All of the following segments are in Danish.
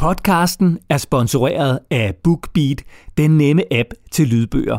Podcasten er sponsoreret af BookBeat, den nemme app til lydbøger.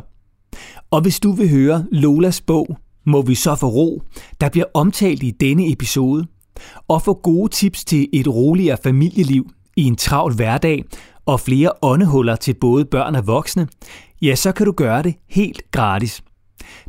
Og hvis du vil høre Lolas bog, må vi så få ro, der bliver omtalt i denne episode, og få gode tips til et roligere familieliv i en travl hverdag og flere åndehuller til både børn og voksne, ja, så kan du gøre det helt gratis.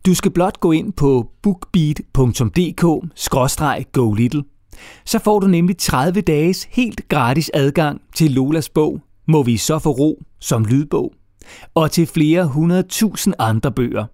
Du skal blot gå ind på bookbeat.dk-go little så får du nemlig 30 dages helt gratis adgang til Lolas bog, Må vi så få ro som lydbog, og til flere hundredtusind andre bøger.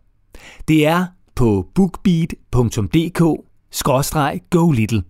Det er på bookbeat.dk-go little.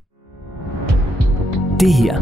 Det her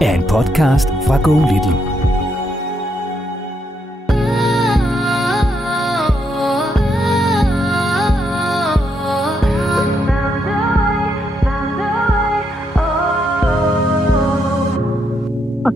er en podcast fra Go Little.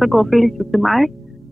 Så går Felix til mig,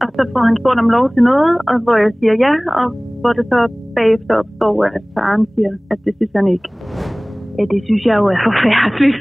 og så får han spurgt om lov til noget, og hvor jeg siger ja, og hvor det så bagefter opstår, at faren siger, at det synes han ikke. Ja, det synes jeg jo er forfærdeligt.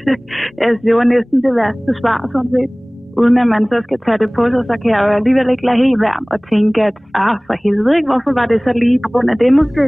altså, det var næsten det værste svar, sådan set. Uden at man så skal tage det på sig, så kan jeg jo alligevel ikke lade helt være og tænke, at ah, for helvede, ikke? hvorfor var det så lige på grund af det måske?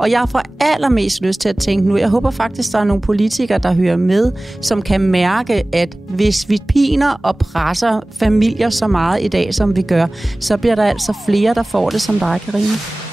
Og jeg får allermest lyst til at tænke nu, jeg håber faktisk, der er nogle politikere, der hører med, som kan mærke, at hvis vi piner og presser familier så meget i dag, som vi gør, så bliver der altså flere, der får det som dig, Karine.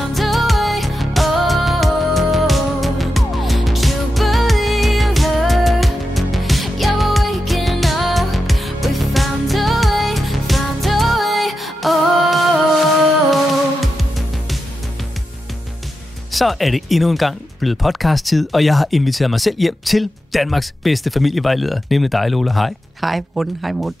Så er det endnu en gang blevet podcast-tid, og jeg har inviteret mig selv hjem til Danmarks bedste familievejleder, nemlig dig, Lola. Hej. Hej, Morten. Hej, Morten.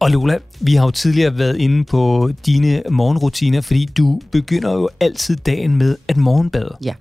Og Lola, vi har jo tidligere været inde på dine morgenrutiner, fordi du begynder jo altid dagen med at morgenbade. Ja.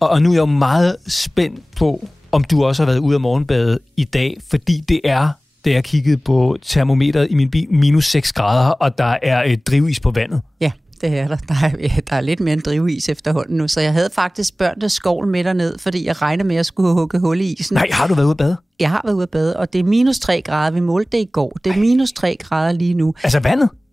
Og, og nu er jeg jo meget spændt på, om du også har været ude af morgenbade i dag, fordi det er da jeg kiggede på termometeret i min bil, minus 6 grader, og der er et drivis på vandet. Ja det er der. Der er, ja, der er lidt mere en drivis efterhånden nu, så jeg havde faktisk børnene skovl med derned, fordi jeg regnede med at skulle hugge hul i isen. Nej, har du været ude at bade? Jeg har været ude at bade, og det er minus 3 grader. Vi målte det i går. Det er minus 3 grader lige nu. Altså vandet?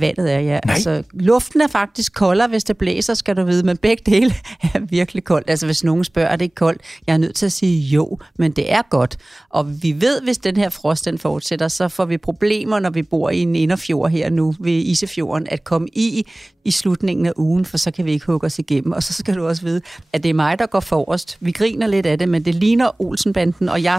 vandet er, ja. Nej. Altså, luften er faktisk koldere, hvis det blæser, skal du vide, men begge dele er virkelig koldt. Altså, hvis nogen spørger, er det ikke koldt? Jeg er nødt til at sige jo, men det er godt. Og vi ved, hvis den her frost den fortsætter, så får vi problemer, når vi bor i en inderfjord her nu ved Isefjorden, at komme i i slutningen af ugen, for så kan vi ikke hugge os igennem. Og så skal du også vide, at det er mig, der går forrest. Vi griner lidt af det, men det ligner Olsenbanden, og jeg er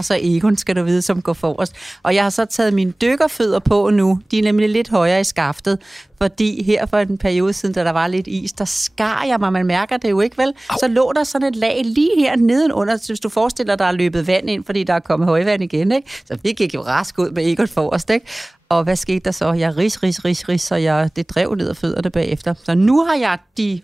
så Egon, skal du vide, som går forrest. Og jeg har så taget mine dykkerfødder på nu. De er nemlig lidt højere i skaftet, fordi her for en periode siden, da der var lidt is, der skar jeg mig. Man mærker det jo ikke, vel? Så lå der sådan et lag lige her nedenunder, hvis du forestiller dig, der er løbet vand ind, fordi der er kommet højvand igen, ikke? Så vi gik jo rask ud med Egon forrest, ikke? Og hvad skete der så? Jeg ris, ris, ris, ris, så jeg, det drev ned af fødderne bagefter. Så nu har jeg de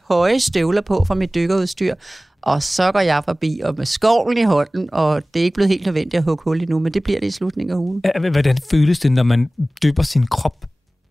høje støvler på fra mit dykkerudstyr, og så går jeg forbi og med skovlen i hånden, og det er ikke blevet helt nødvendigt at hugge hul nu, men det bliver det i slutningen af ugen. Hvordan føles det, når man dypper sin krop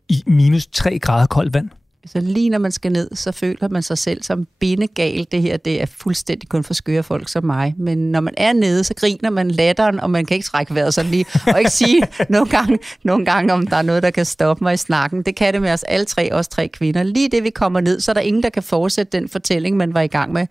i minus 3 grader koldt vand? Så lige når man skal ned, så føler man sig selv som bindegal. Det her det er fuldstændig kun for skøre folk som mig. Men når man er nede, så griner man latteren, og man kan ikke trække vejret sådan lige. Og ikke sige nogle gange, nogle gange, om der er noget, der kan stoppe mig i snakken. Det kan det med os alle tre, os tre kvinder. Lige det, vi kommer ned, så er der ingen, der kan fortsætte den fortælling, man var i gang med.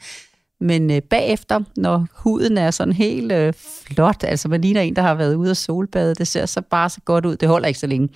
Men øh, bagefter, når huden er sådan helt øh, flot, altså man ligner en, der har været ude og solbade, det ser så bare så godt ud, det holder ikke så længe.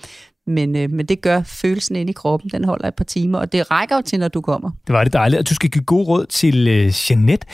Men, øh, men det gør følelsen ind i kroppen, den holder et par timer, og det rækker jo til, når du kommer. Det var det dejligt, og du skal give god råd til øh, Jeanette.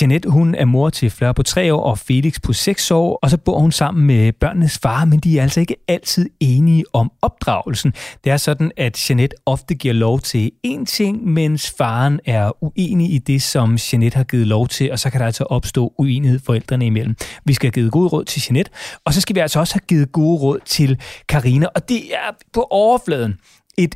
Jeanette, hun er mor til Fleur på tre år og Felix på seks år, og så bor hun sammen med børnenes far, men de er altså ikke altid enige om opdragelsen. Det er sådan, at Jeanette ofte giver lov til én ting, mens faren er uenig i det, som Jeanette har givet lov til, og så kan der altså opstå uenighed forældrene imellem. Vi skal have givet gode råd til Jeanette, og så skal vi altså også have givet gode råd til Karina, og det er på overfladen et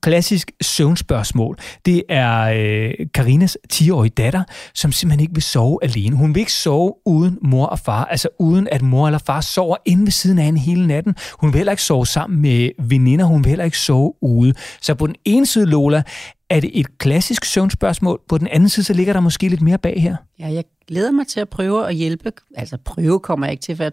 klassisk søvnspørgsmål. Det er øh, Karinas 10-årige datter, som simpelthen ikke vil sove alene. Hun vil ikke sove uden mor og far, altså uden at mor eller far sover inde ved siden af hende hele natten. Hun vil heller ikke sove sammen med veninder, hun vil heller ikke sove ude. Så på den ene side, Lola, er det et klassisk søvnspørgsmål. På den anden side, så ligger der måske lidt mere bag her. Ja, jeg glæder mig til at prøve at hjælpe, altså prøve kommer jeg ikke til, for jeg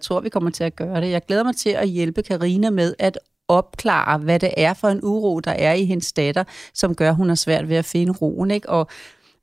tror, vi kommer til at gøre det. Jeg glæder mig til at hjælpe Karina med at opklare, hvad det er for en uro, der er i hendes datter, som gør, at hun har svært ved at finde roen. Ikke? Og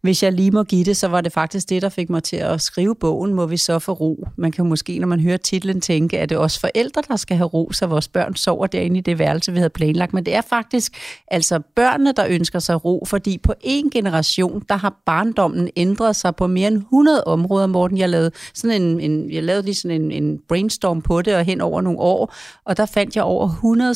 hvis jeg lige må give det, så var det faktisk det, der fik mig til at skrive bogen, Må vi så få ro. Man kan måske, når man hører titlen, tænke, at det er også forældre, der skal have ro, så vores børn sover derinde i det værelse, vi havde planlagt. Men det er faktisk altså børnene, der ønsker sig ro, fordi på en generation, der har barndommen ændret sig på mere end 100 områder, Morten. Jeg lavede, sådan en, en, jeg lavede lige sådan en, en brainstorm på det, og hen over nogle år, og der fandt jeg over 100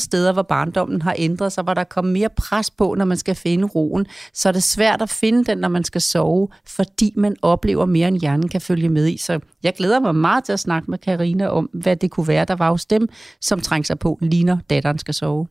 steder, hvor barndommen har ændret sig, hvor der kom mere pres på, når man skal finde roen. Så er det svært at finde den, når man skal sove, fordi man oplever mere, end hjernen kan følge med i. Så jeg glæder mig meget til at snakke med Karina om, hvad det kunne være, der var hos dem, som trængte sig på, lige når datteren skal sove.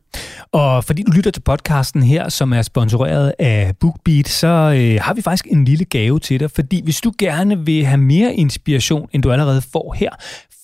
Og fordi du lytter til podcasten her, som er sponsoreret af BookBeat, så øh, har vi faktisk en lille gave til dig. Fordi hvis du gerne vil have mere inspiration, end du allerede får her,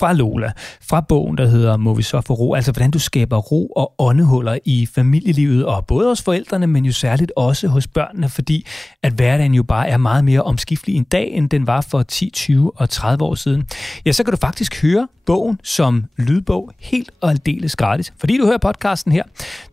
fra Lola, fra bogen, der hedder Må vi så få ro, altså hvordan du skaber ro og åndehuller i familielivet, og både hos forældrene, men jo særligt også hos børnene, fordi at hverdagen jo bare er meget mere omskiftelig en dag, end den var for 10, 20 og 30 år siden. Ja, så kan du faktisk høre bogen som lydbog helt og aldeles gratis, fordi du hører podcasten her.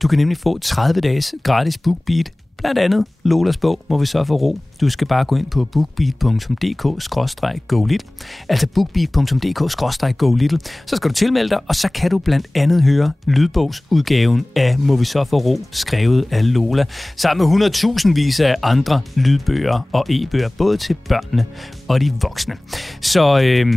Du kan nemlig få 30 dages gratis BookBeat Blandt andet Lolas bog må vi så få ro. Du skal bare gå ind på bookbeat.dk-go little. Altså bookbeat.dk-go little. Så skal du tilmelde dig, og så kan du blandt andet høre lydbogsudgaven af Må vi så få ro, skrevet af Lola, sammen med 100.000 vis af andre lydbøger og e-bøger, både til børnene og de voksne. Så øh,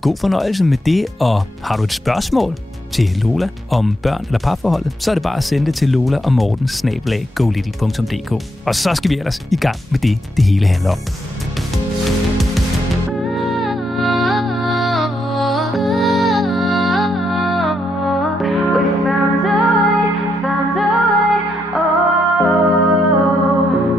god fornøjelse med det, og har du et spørgsmål, til Lola om børn eller parforholdet, så er det bare at sende det til Lola og Morten snablag golittle.dk. Og så skal vi ellers i gang med det, det hele handler om.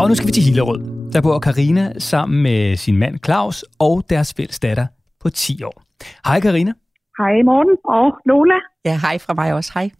Og nu skal vi til Hillerød. Der bor Karina sammen med sin mand Claus og deres fælles datter på 10 år. Hej Karina. Hej Morten og Lola. Ja, hej fra mig også. Hej.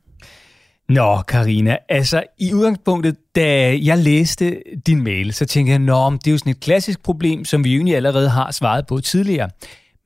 Nå, Karina, altså i udgangspunktet, da jeg læste din mail, så tænkte jeg, nå, det er jo sådan et klassisk problem, som vi jo egentlig allerede har svaret på tidligere.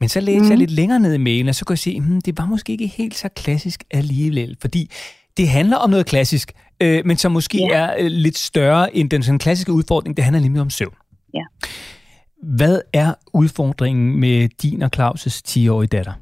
Men så læste mm. jeg mhm. lidt længere ned i mailen, og så kunne jeg se, hmm, det var måske ikke helt så klassisk alligevel, fordi det handler om noget klassisk, øh, men som måske ja. er øh, lidt større end den sådan klassiske udfordring. Det handler nemlig om søvn. Ja. Hvad er udfordringen med din og Claus' 10-årige datter?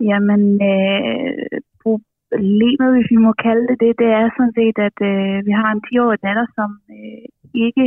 Jamen, øh, problemet, hvis vi må kalde det det, det er sådan set, at øh, vi har en 10-årig datter, som øh, ikke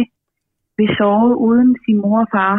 vil sove uden sin mor og far.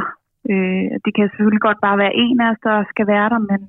Øh, det kan selvfølgelig godt bare være en af os, der skal være der, men,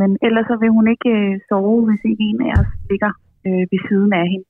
men ellers så vil hun ikke øh, sove, hvis ikke en af os ligger øh, ved siden af hende.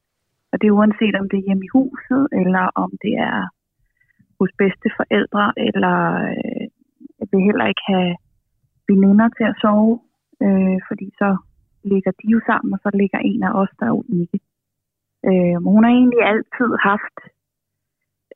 Og det er uanset om det er hjemme i huset, eller om det er hos bedste forældre, eller øh, vil heller ikke have veninder til at sove øh, fordi så ligger de jo sammen, og så ligger en af os der jo ikke. Øh, hun har egentlig altid haft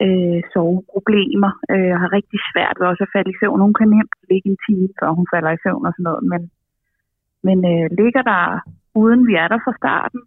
øh, soveproblemer, øh, og har rigtig svært ved også at falde i søvn. Hun kan nemt ligge en time, før hun falder i søvn og sådan noget, men, men øh, ligger der, uden vi er der fra starten,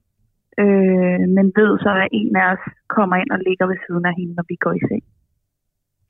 øh, men ved så, at en af os kommer ind og ligger ved siden af hende, når vi går i seng.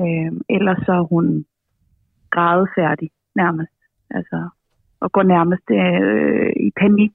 Øh, ellers så er hun grædefærdig nærmest. Altså, og går nærmest øh, i panik,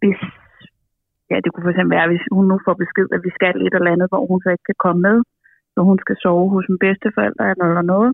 hvis ja, det kunne for eksempel være, hvis hun nu får besked, at vi skal et eller andet, hvor hun så ikke kan komme med, så hun skal sove hos en bedsteforælder eller noget.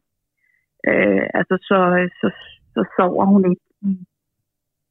Øh, altså, så, så, så sover hun ikke i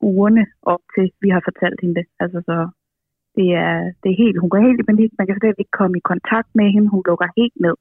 ugerne op til, vi har fortalt hende det. Altså, så det er, det er helt, hun går helt i panik. Man kan slet ikke komme i kontakt med hende. Hun lukker helt ned.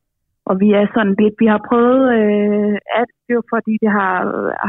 Og vi er sådan lidt, vi har prøvet øh, alt, jo fordi det har,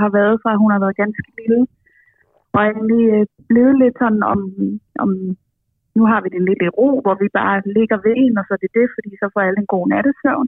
har været fra, hun har været ganske lille. Og egentlig øh, blevet lidt sådan om, om, nu har vi det lidt i ro, hvor vi bare ligger ved en, og så er det det, fordi så får alle en god nattesøvn.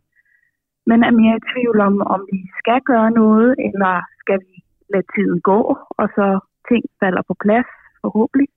Men er mere i tvivl om, om vi skal gøre noget, eller skal vi lade tiden gå, og så ting falder på plads, forhåbentlig.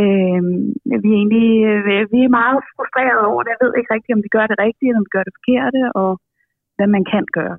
Øh, vi, er egentlig, øh, vi er meget frustrerede over det. Jeg ved ikke rigtigt, om vi gør det rigtigt, eller om vi gør det forkerte, og hvad man kan gøre.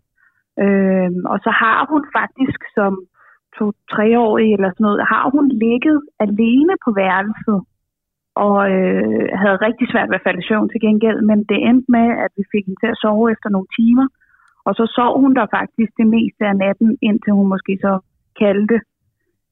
Øh, og så har hun faktisk som to-treårig eller sådan noget, har hun ligget alene på værelset og øh, havde rigtig svært ved at falde i søvn til gengæld, men det endte med, at vi fik hende til at sove efter nogle timer, og så sov hun der faktisk det meste af natten, indtil hun måske så kaldte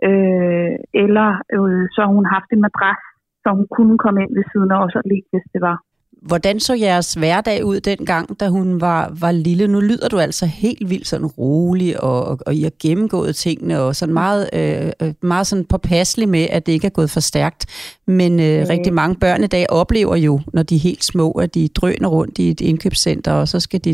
øh, eller øh, så har hun haft en madras, så hun kunne komme ind ved siden af os og ligge, hvis det var. Hvordan så jeres hverdag ud dengang, da hun var, var lille? Nu lyder du altså helt vildt sådan rolig, og, og, og I har gennemgået tingene, og sådan meget, øh, øh meget sådan påpasselig med, at det ikke er gået for stærkt. Men øh, mm. rigtig mange børn i dag oplever jo, når de er helt små, at de drøner rundt i et indkøbscenter, og så skal de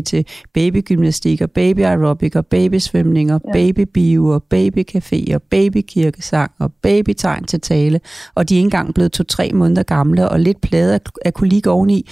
til babygymnastik, og baby aerobic, og babysvømning, og ja. babybio, og babycafé, og babykirkesang, og babytegn til tale. Og de er ikke engang blevet to-tre måneder gamle, og lidt pladet af kolik oveni.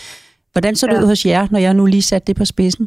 Hvordan så det ja. ud hos jer, når jeg nu lige satte det på spidsen?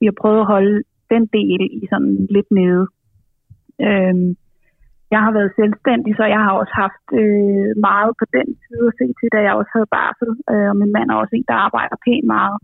Vi har prøvet at holde den del i sådan lidt nede. Øhm, jeg har været selvstændig, så jeg har også haft øh, meget på den side at se til, da jeg også havde barsel. Øh, og min mand er også en, der arbejder pænt meget.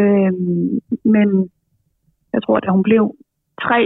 Øhm, men jeg tror, da hun blev tre,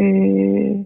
øh,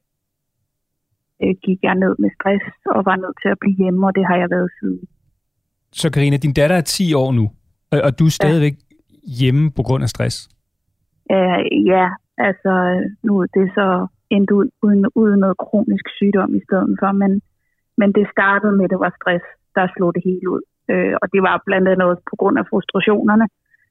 øh, gik jeg ned med stress og var nødt til at blive hjemme, og det har jeg været siden. Så Karina, din datter er 10 år nu, og du er stadigvæk ja. hjemme på grund af stress? Uh, ja, altså nu er det så endt ud uden, uden noget kronisk sygdom i stedet for, men, men det startede med, at det var stress, der slog det hele ud. Uh, og det var blandt andet noget på grund af frustrationerne,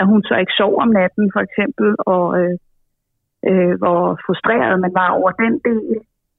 at hun så ikke sov om natten for eksempel, og uh, uh, hvor frustreret man var over den del.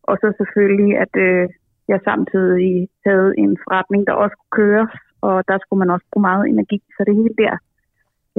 Og så selvfølgelig, at uh, jeg samtidig havde en forretning, der også kunne køres, og der skulle man også bruge meget energi. Så det hele der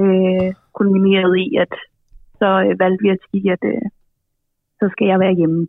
øh, kulminerede i, at så øh, valgte vi at sige, at øh, så skal jeg være hjemme.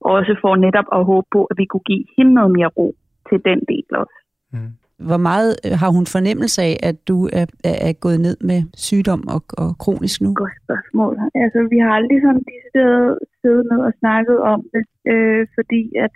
Også for netop at håbe på, at vi kunne give hende noget mere ro til den del også. Mm. Hvor meget øh, har hun fornemmelse af, at du er, er, er gået ned med sygdom og, og kronisk nu? Godt spørgsmål. Altså, vi har aldrig sådan de steder siddet ned og snakket om det, øh, fordi at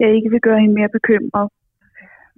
jeg ikke vil gøre hende mere bekymret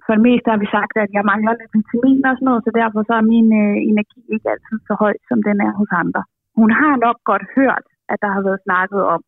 for det meste har vi sagt, at jeg mangler lidt vitamin og sådan noget, så derfor så er min øh, energi ikke altid så høj, som den er hos andre. Hun har nok godt hørt, at der har været snakket om,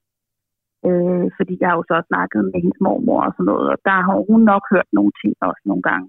øh, fordi jeg har jo så snakket med hendes mormor og sådan noget, og der har hun nok hørt nogle ting også nogle gange.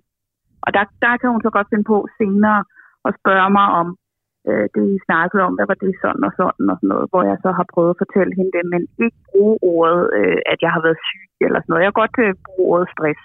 Og der, der kan hun så godt finde på senere og spørge mig om, øh, det I snakkede om, hvad var det sådan og sådan og sådan noget, hvor jeg så har prøvet at fortælle hende det, men ikke bruge ordet, øh, at jeg har været syg eller sådan noget. Jeg kan godt øh, bruge ordet stress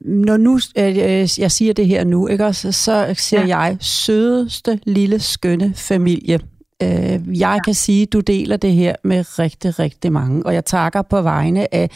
når nu øh, jeg siger det her nu, ikke også, så siger ja. jeg, sødeste lille skønne familie. Øh, jeg ja. kan sige, du deler det her med rigtig, rigtig mange, og jeg takker på vegne af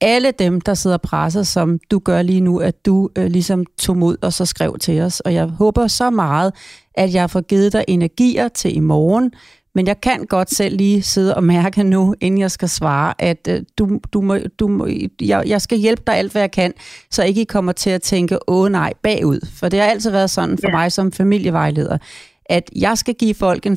alle dem, der sidder presset, som du gør lige nu, at du øh, ligesom tog mod og så skrev til os. Og jeg håber så meget, at jeg får givet dig energier til i morgen, men jeg kan godt selv lige sidde og mærke nu, inden jeg skal svare, at øh, du, du må, du må, jeg, jeg skal hjælpe dig alt, hvad jeg kan, så ikke I kommer til at tænke, åh nej, bagud. For det har altid været sådan for ja. mig som familievejleder, at jeg skal give folk en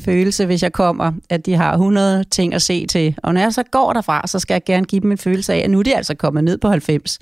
følelse, hvis jeg kommer, at de har 100 ting at se til. Og når jeg så går derfra, så skal jeg gerne give dem en følelse af, at nu er de altså kommet ned på 90.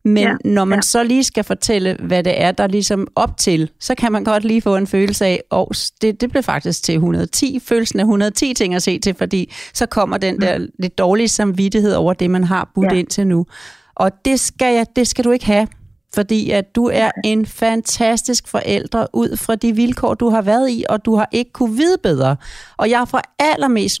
Men ja, når man ja. så lige skal fortælle, hvad det er, der ligesom op til, så kan man godt lige få en følelse af, at oh, det, det blev faktisk til 110, følelsen af 110 ting at se til, fordi så kommer den der mm. lidt dårlige samvittighed over det, man har budt ja. ind til nu. Og det skal, jeg, det skal du ikke have fordi at du er en fantastisk forældre ud fra de vilkår, du har været i, og du har ikke kunne vide bedre. Og jeg får allermest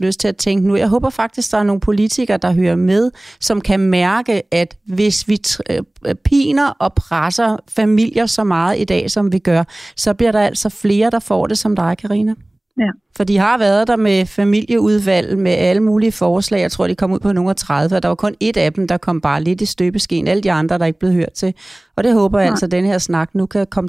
lyst til at tænke nu, jeg håber faktisk, der er nogle politikere, der hører med, som kan mærke, at hvis vi øh, piner og presser familier så meget i dag, som vi gør, så bliver der altså flere, der får det som dig, Karina. Ja. For de har været der med familieudvalg, med alle mulige forslag. Jeg tror, de kom ud på nogle af 30, og der var kun et af dem, der kom bare lidt i støbeskeen. Alle de andre, der er ikke blevet hørt til. Og det håber jeg altså, at den her snak nu kan komme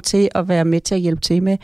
til at være med til at hjælpe til med.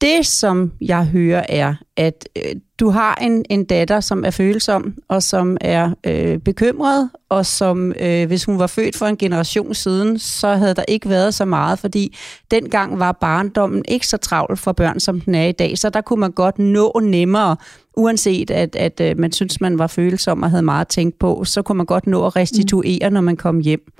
Det, som jeg hører, er, at øh, du har en, en datter, som er følsom, og som er øh, bekymret, og som, øh, hvis hun var født for en generation siden, så havde der ikke været så meget, fordi dengang var barndommen ikke så travl for børn, som den er i dag, så der kunne man godt nå nemmere, uanset at, at øh, man synes, man var følsom og havde meget at tænke på, så kunne man godt nå at restituere, mm. når man kom hjem.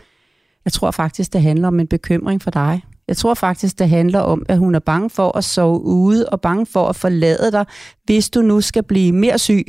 Jeg tror faktisk, det handler om en bekymring for dig. Jeg tror faktisk, det handler om, at hun er bange for at sove ude, og bange for at forlade dig, hvis du nu skal blive mere syg.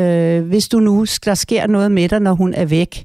Øh, hvis du nu, der sker noget med dig, når hun er væk.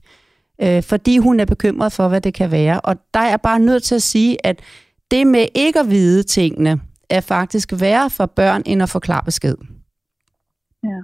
Øh, fordi hun er bekymret for, hvad det kan være. Og der er jeg bare nødt til at sige, at det med ikke at vide tingene, er faktisk værre for børn, end at forklare besked. Ja.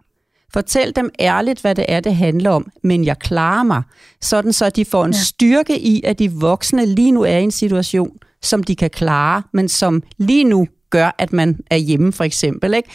Fortæl dem ærligt, hvad det er, det handler om, men jeg klarer mig, sådan så de får en ja. styrke i, at de voksne lige nu er i en situation, som de kan klare, men som lige nu gør, at man er hjemme for eksempel. Ikke?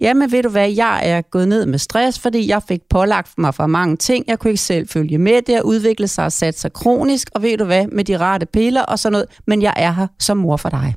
Jamen ved du hvad, jeg er gået ned med stress, fordi jeg fik pålagt mig for mange ting. Jeg kunne ikke selv følge med. Det har udviklet sig og sat sig kronisk, og ved du hvad, med de rette piller og sådan noget. Men jeg er her som mor for dig.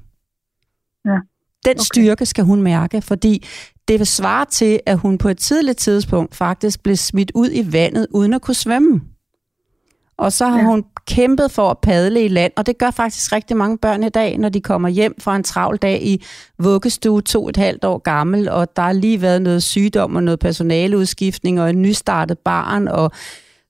Ja. Den okay. styrke skal hun mærke, fordi det vil svare til, at hun på et tidligt tidspunkt faktisk blev smidt ud i vandet, uden at kunne svømme. Og så har ja. hun kæmpet for at padle i land, og det gør faktisk rigtig mange børn i dag, når de kommer hjem fra en travl dag i vuggestue, to et halvt år gammel, og der har lige været noget sygdom og noget personaleudskiftning og en nystartet barn, og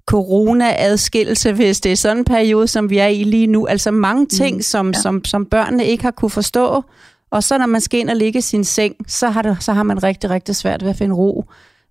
corona-adskillelse, hvis det er sådan en periode, som vi er i lige nu. Altså mange ting, mm. som, ja. som, som børnene ikke har kunne forstå. Og så når man skal ind og ligge i sin seng, så har, det, så har man rigtig, rigtig svært ved at finde ro.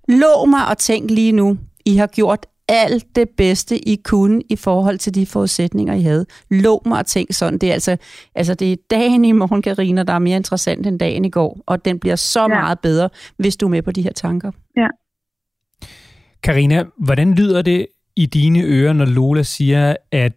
Lå mig og tænk lige nu, I har gjort alt det bedste, I kunne i forhold til de forudsætninger, I havde. Lå mig og tænk sådan. Det er altså, altså det er dagen i morgen, Karina, der er mere interessant end dagen i går, og den bliver så ja. meget bedre, hvis du er med på de her tanker. Ja. Karina, hvordan lyder det i dine ører, når Lola siger, at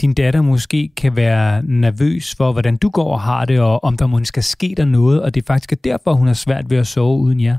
din datter måske kan være nervøs for, hvordan du går og har det, og om der måske skal ske der noget, og det er faktisk derfor, hun har svært ved at sove uden jer?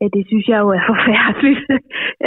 Ja, det synes jeg jo er forfærdeligt.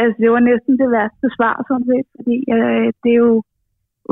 altså, det var næsten det værste svar, sådan set, fordi øh, det er jo,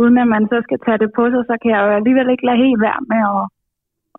uden at man så skal tage det på sig, så kan jeg jo alligevel ikke lade helt være med at,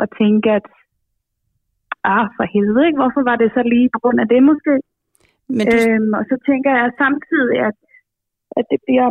at tænke, at ah, for helvede, ikke? hvorfor var det så lige på grund af det måske? Men du... øhm, og så tænker jeg samtidig, at, at det, bliver,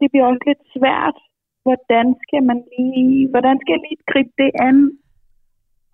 det bliver også lidt svært, hvordan skal man lige, hvordan skal jeg lige gribe det an,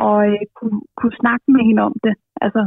og øh, kunne, kunne snakke med hende om det. Altså,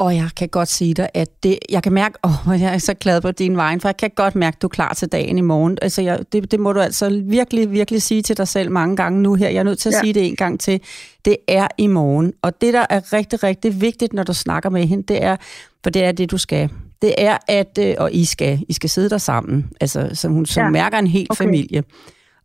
og jeg kan godt sige dig, at det, jeg kan mærke, åh, jeg er så glad på din vej, for jeg kan godt mærke, at du er klar til dagen i morgen. Altså, jeg, det, det må du altså virkelig, virkelig sige til dig selv mange gange nu her. Jeg er nødt til at ja. sige det en gang til. Det er i morgen. Og det, der er rigtig, rigtig vigtigt, når du snakker med hende, det er, for det er det, du skal. Det er, at, øh, og I skal, I skal sidde der sammen, altså, så hun så ja. mærker en hel okay. familie.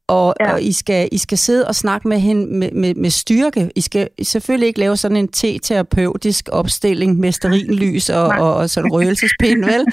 Og, ja. og I, skal, I skal sidde og snakke med hende med, med, med styrke. I skal selvfølgelig ikke lave sådan en te-terapeutisk opstilling med sterinlys og, og, og sådan røgelsespind, vel?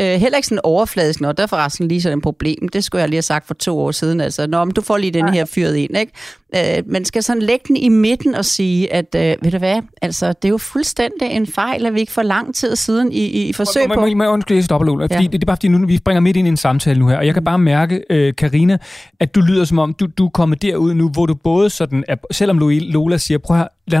Uh, heller ikke sådan overfladisk, når der er forresten lige sådan et problem. Det skulle jeg lige have sagt for to år siden. Altså, Nå, men du får lige den her fyret ind, ikke? Uh, man skal sådan lægge den i midten og sige, at uh, ved du hvad, altså, det er jo fuldstændig en fejl, at vi ikke for lang tid siden i, i, forsøg på... Må, må, må jeg undskylde, jeg stopper, Lola, fordi ja. det, det er bare fordi, nu vi springer midt ind i en samtale nu her, og jeg kan bare mærke, uh, Karina, at du lyder som om, du, du er kommet derud nu, hvor du både sådan, er, selvom Lola siger, prøv at lad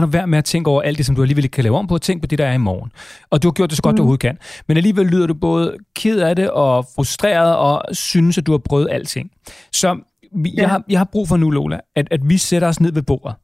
nu være med at tænke over alt det, som du alligevel ikke kan lave om på, tænk på det, der er i morgen. Og du har gjort det så godt, mm. du overhovedet kan. Men alligevel lyder du både ked af det og frustreret og synes, at du har prøvet alting. Så jeg, ja. har, jeg har brug for nu, Lola, at, at vi sætter os ned ved bordet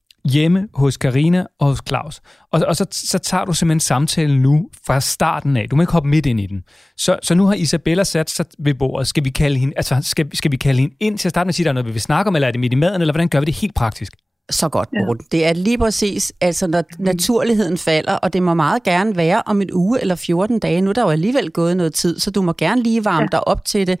hjemme hos Karina og hos Claus. Og, og så, så tager du simpelthen samtalen nu fra starten af. Du må ikke hoppe midt ind i den. Så, så nu har Isabella sat sig ved bordet. Skal vi kalde hende, altså, skal, skal vi kalde hende ind til at starte med at sige, der er noget, vi vil snakke om, eller er det midt i maden, eller hvordan gør vi det helt praktisk? Så godt, Morten. Ja. Det er lige præcis, altså når mm. naturligheden falder, og det må meget gerne være om en uge eller 14 dage. Nu er der jo alligevel gået noget tid, så du må gerne lige varme ja. dig op til det,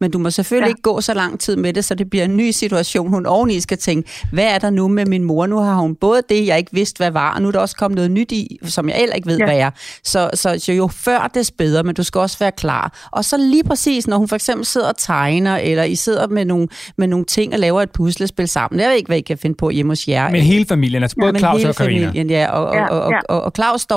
men du må selvfølgelig ja. ikke gå så lang tid med det, så det bliver en ny situation. Hun oveni skal tænke, hvad er der nu med min mor? Nu har hun både det, jeg ikke vidste, hvad var, og nu er der også kommet noget nyt i, som jeg heller ikke ved, ja. hvad er. Så, så, så jo før, des bedre, men du skal også være klar. Og så lige præcis, når hun for eksempel sidder og tegner, eller I sidder med nogle, med nogle ting og laver et puslespil sammen. Jeg ved ikke, hvad I kan finde på hjemme hos jer jer. Men hele familien, altså både ja, Claus og Karina. Familien, ja, og, og, og, og, og, og Claus står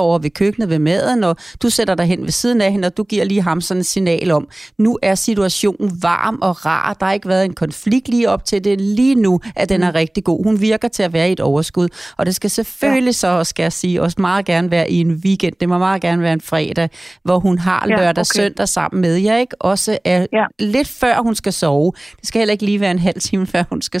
over ved køkkenet ved maden, og du sætter dig hen ved siden af hende, og du giver lige ham sådan et signal om, nu er situationen varm og rar. Der har ikke været en konflikt lige op til det. Lige nu at den er mm. rigtig god. Hun virker til at være i et overskud, og det skal selvfølgelig ja. så, skal jeg sige, også meget gerne være i en weekend. Det må meget gerne være en fredag, hvor hun har lørdag ja, okay. søndag sammen med jer, ikke? Også er ja. lidt før hun skal sove. Det skal heller ikke lige være en halv time, før hun skal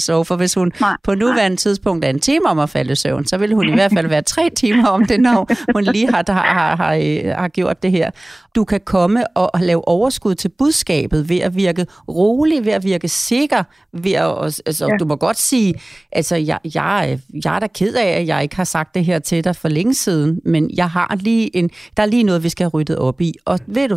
sove, for hvis hun nej, på nuværende nej. tidspunkt er en time om at falde i søvn, så vil hun i hvert fald være tre timer om det, når hun lige har, har, har, har, øh, har gjort det her. Du kan komme og lave overskud til budskabet ved at virke rolig, ved at virke sikker, ved at, altså, ja. du må godt sige, altså, jeg, jeg, jeg er da ked af, at jeg ikke har sagt det her til dig for længe siden, men jeg har lige en, der er lige noget, vi skal have ryddet op i. Og ved du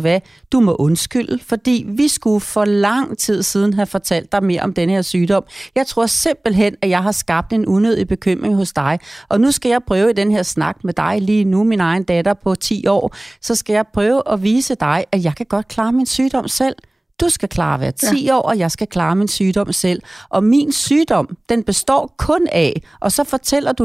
hvad, du må undskylde, fordi vi skulle for lang tid siden have fortalt dig mere om den her sygdom. Jeg tror simpelthen, at jeg har skabt en unødig bekymring hos dig, og nu skal jeg prøve i den her snak med dig lige nu, min egen datter på 10 år, så skal jeg prøve at vise dig, at jeg kan godt klare min sygdom selv. Du skal klare at være 10 ja. år, og jeg skal klare min sygdom selv. Og min sygdom, den består kun af, og så fortæller du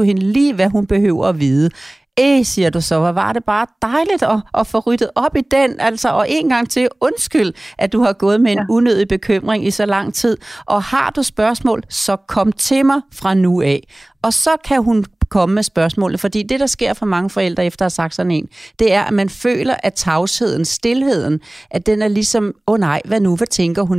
hende lige, hvad hun behøver at vide. Æh, siger du så, hvor var det bare dejligt at, at få ryddet op i den, altså, og en gang til undskyld, at du har gået med en ja. unødig bekymring i så lang tid. Og har du spørgsmål, så kom til mig fra nu af. Og så kan hun komme med spørgsmålet. Fordi det, der sker for mange forældre efter at have sagt sådan en, det er, at man føler, at tavsheden, stillheden, at den er ligesom, åh oh nej, hvad nu, hvad tænker hun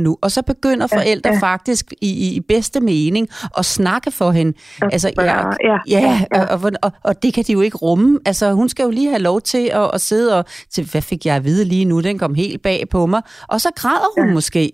nu? Og så begynder forældre ja, ja. faktisk i, i bedste mening at snakke for hende. Altså, ja, ja, ja, ja. Og, og, og, og det kan de jo ikke rumme. Altså, hun skal jo lige have lov til at, at sidde og til, hvad fik jeg at vide lige nu? Den kom helt bag på mig. Og så græder hun ja. måske.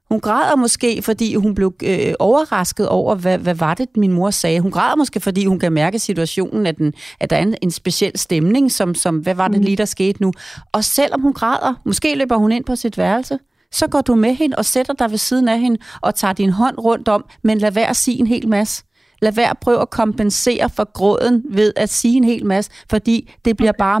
Hun græder måske, fordi hun blev øh, overrasket over, hvad, hvad var det, min mor sagde. Hun græder måske, fordi hun kan mærke situationen, at, den, at der er en, en speciel stemning, som, som hvad var det mm. lige, der skete nu. Og selvom hun græder, måske løber hun ind på sit værelse, så går du med hende og sætter dig ved siden af hende og tager din hånd rundt om, men lad være at sige en hel masse. Lad være at prøve at kompensere for gråden ved at sige en hel masse, fordi det bliver bare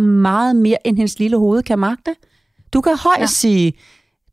meget mere, end hendes lille hoved kan magte. Du kan højst ja. sige,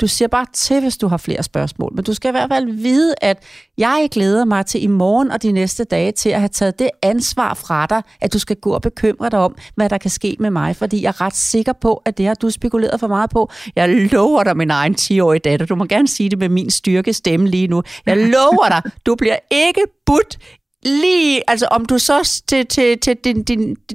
du siger bare til, hvis du har flere spørgsmål. Men du skal i hvert fald vide, at jeg glæder mig til i morgen og de næste dage til at have taget det ansvar fra dig, at du skal gå og bekymre dig om, hvad der kan ske med mig. Fordi jeg er ret sikker på, at det har du spekuleret for meget på. Jeg lover dig, min egen 10-årige datter. Du må gerne sige det med min styrke stemme lige nu. Jeg lover dig, du bliver ikke budt lige, altså om du så til, til, til din, din,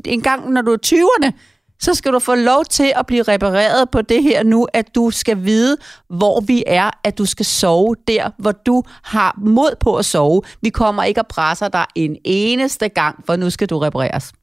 en gang, når du er 20'erne, så skal du få lov til at blive repareret på det her nu, at du skal vide, hvor vi er, at du skal sove der, hvor du har mod på at sove. Vi kommer ikke at presse dig en eneste gang, for nu skal du repareres.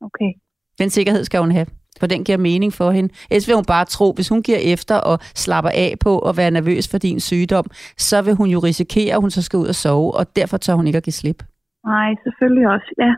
Okay. Den sikkerhed skal hun have, for den giver mening for hende. Ellers vil hun bare tro, hvis hun giver efter og slapper af på at være nervøs for din sygdom, så vil hun jo risikere, at hun så skal ud og sove, og derfor tør hun ikke at give slip. Nej, selvfølgelig også, ja.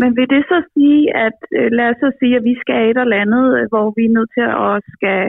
Men vil det så sige, at øh, lad os så sige, at vi skal et eller andet, øh, hvor vi er nødt til at skal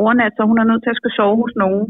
overnatte, så hun er nødt til at skal sove hos nogen.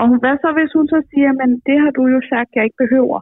Og hvad så, hvis hun så siger, men det har du jo sagt, jeg ikke behøver?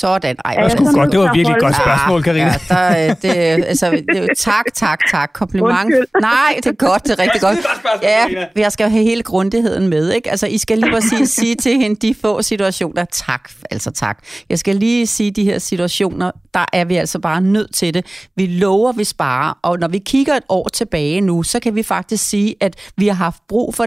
Sådan. Ej, det, var godt, det var virkelig et godt spørgsmål, Karina. Ja, der, det, altså, det, tak, tak, tak. Kompliment. Undskyld. Nej, det er godt, det er rigtig godt. Ja, jeg skal have hele grundigheden med. Ikke? Altså, I skal lige præcis sige til hende de få situationer. Tak, altså tak. Jeg skal lige sige de her situationer, der er vi altså bare nødt til det. Vi lover, vi sparer, og når vi kigger et år tilbage nu, så kan vi faktisk sige, at vi har haft brug for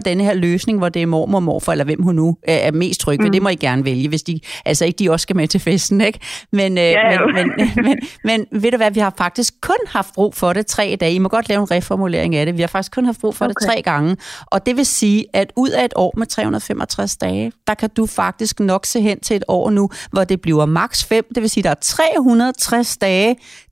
denne her løsning, hvor det er mormor morfar, eller hvem hun nu er mest tryg ved. Mm. Det må I gerne vælge, hvis de, altså ikke de også skal med til festen, ikke? Men, øh, ja, men, men, men, men, ved du hvad, vi har faktisk kun haft brug for det tre dage. I må godt lave en reformulering af det. Vi har faktisk kun haft brug for okay. det tre gange. Og det vil sige, at ud af et år med 365 dage, der kan du faktisk nok se hen til et år nu, hvor det bliver maks 5. Det vil sige, der er 360 dage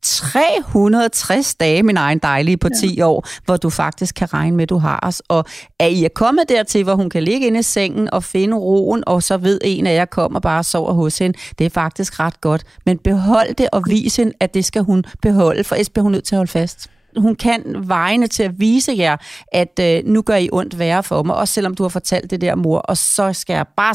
360 dage, min egen dejlige, på 10 ja. år, hvor du faktisk kan regne med, at du har os. Og er I er kommet dertil, hvor hun kan ligge inde i sengen og finde roen, og så ved en af jer kommer bare og sover hos hende, det er faktisk ret godt. Men behold det og vis hende, at det skal hun beholde, for ellers bliver hun nødt til at holde fast hun kan vejene til at vise jer, at øh, nu gør I ondt værre for mig, også selvom du har fortalt det der, mor. Og så skal jeg bare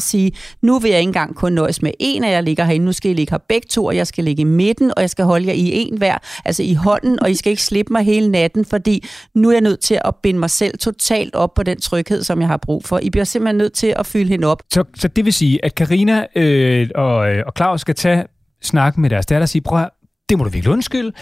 sige, nu vil jeg ikke engang kun nøjes med en af jer ligger herinde. Nu skal I ligge her begge to, og jeg skal ligge i midten, og jeg skal holde jer i en hver, altså i hånden, og I skal ikke slippe mig hele natten, fordi nu er jeg nødt til at binde mig selv totalt op på den tryghed, som jeg har brug for. I bliver simpelthen nødt til at fylde hende op. Så, så det vil sige, at Karina øh, og, øh, og Claus skal tage snakke med deres datter og sige, prøv det må du virkelig undskylde.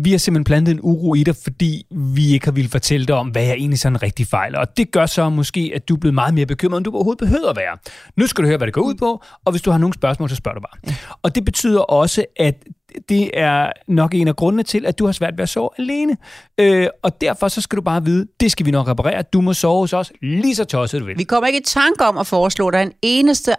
Vi har simpelthen plantet en uro i dig, fordi vi ikke har ville fortælle dig om, hvad jeg egentlig sådan rigtig fejler. Og det gør så måske, at du er blevet meget mere bekymret, end du overhovedet behøver at være. Nu skal du høre, hvad det går ud på, og hvis du har nogle spørgsmål, så spørg du bare. Og det betyder også, at det er nok en af grundene til, at du har svært ved at sove alene. Øh, og derfor så skal du bare vide, det skal vi nok reparere. Du må sove hos os lige så tosset du vil. Vi kommer ikke i tanke om at foreslå dig en eneste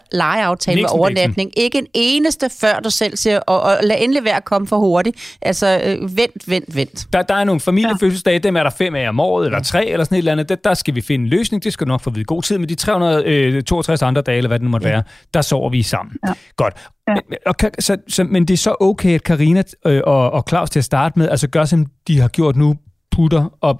legeaftale med overnatning. Ikke en eneste, før du selv siger, og, og lad endelig være komme for hurtigt. Altså, øh, vent, vent, vent. Der, der er nogle familiefødselsdage, ja. dem er der fem af om året, eller tre, eller sådan et eller andet. Der, der skal vi finde en løsning. Det skal du nok få vide god tid. Men de 362 øh, andre dage, eller hvad det nu måtte ja. være, der sover vi sammen. Ja. Godt. Ja. Men, og, så, så, men det er så okay, at Karina øh, og, og Claus til at starte med, altså gør som de har gjort nu, putter og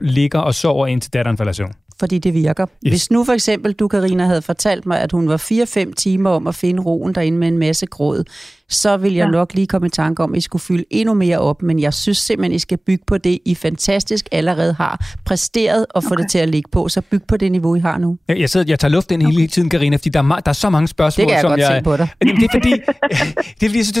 ligger og sover indtil datteren falder søvn fordi det virker. Yes. Hvis nu for eksempel du, Karina havde fortalt mig, at hun var 4-5 timer om at finde roen derinde med en masse gråd, så vil jeg ja. nok lige komme i tanke om, at I skulle fylde endnu mere op. Men jeg synes simpelthen, I skal bygge på det, I fantastisk allerede har præsteret og få okay. det til at ligge på. Så byg på det niveau, I har nu. Jeg, jeg, sidder, jeg tager luft ind hele, hele tiden, Karina, fordi der er, der er så mange spørgsmål. Det kan jeg som godt jeg, se på dig. Det er fordi, det er fordi, jeg synes, det er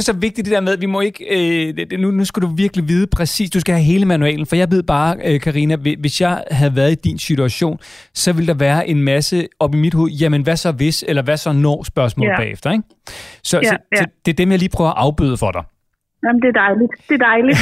så vigtigt det der med, at vi må ikke... Øh, nu, nu skal du virkelig vide præcis, du skal have hele manualen, for jeg ved bare, øh, Karina, hvis jeg havde været i din situation, så ville der være en masse op i mit hoved, jamen hvad så hvis, eller hvad så når spørgsmål ja. bagefter, ikke? Så, ja, så, ja. så det er dem, jeg lige prøver at afbøde for dig. Jamen, det er dejligt. Det er dejligt.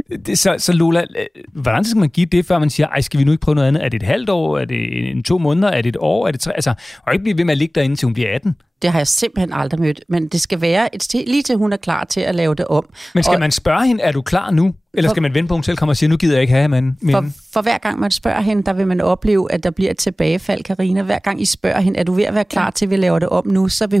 det, så, så Lola, hvordan skal man give det, før man siger, ej, skal vi nu ikke prøve noget andet? Er det et halvt år? Er det en to måneder? Er det et år? Er det tre? Altså, og ikke blive ved med at ligge derinde, til hun bliver 18. Det har jeg simpelthen aldrig mødt. Men det skal være et sted, lige til hun er klar til at lave det om. Men skal og, man spørge hende, er du klar nu? Eller skal man vente på, at hun selv kommer og siger, nu gider jeg ikke have, men... men... For, for hver gang man spørger hende, der vil man opleve, at der bliver et tilbagefald, Karina. Hver gang I spørger hende, er du ved at være klar til, at vi laver det om nu, så vil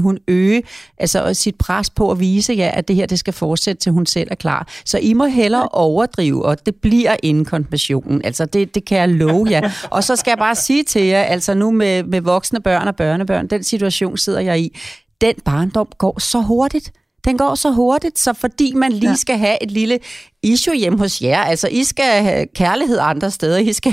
hun øge altså, sit pres på at vise jer, at det her det skal fortsætte, til hun selv er klar. Så I må hellere overdrive, og det bliver inden konfirmationen. Altså, det, det kan jeg love jer. Og så skal jeg bare sige til jer, altså nu med, med voksne børn og børnebørn, den situation sidder jeg i. Den barndom går så hurtigt. Den går så hurtigt, så fordi man lige ja. skal have et lille issue hjemme hos jer. Altså, I skal have kærlighed andre steder, I skal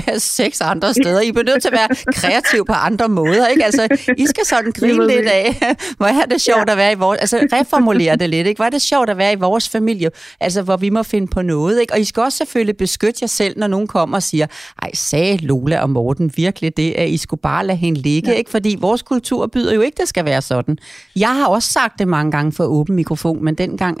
have sex andre steder, I bliver nødt til at være kreativ på andre måder, ikke? Altså, I skal sådan grine lidt af, hvor er det sjovt ja. at være i vores... Altså, reformulere det lidt, ikke? Hvor er det sjovt at være i vores familie, altså, hvor vi må finde på noget, ikke? Og I skal også selvfølgelig beskytte jer selv, når nogen kommer og siger, ej, sagde Lola og Morten virkelig det, at I skulle bare lade hende ligge, ja. ikke? Fordi vores kultur byder jo ikke, det skal være sådan. Jeg har også sagt det mange gange for åben mikrofon, men dengang,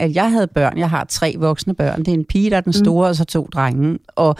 at jeg havde børn, jeg har tre voksne børn, det er en pige, pige, der er den mm. store, mm. og så to drenge. Og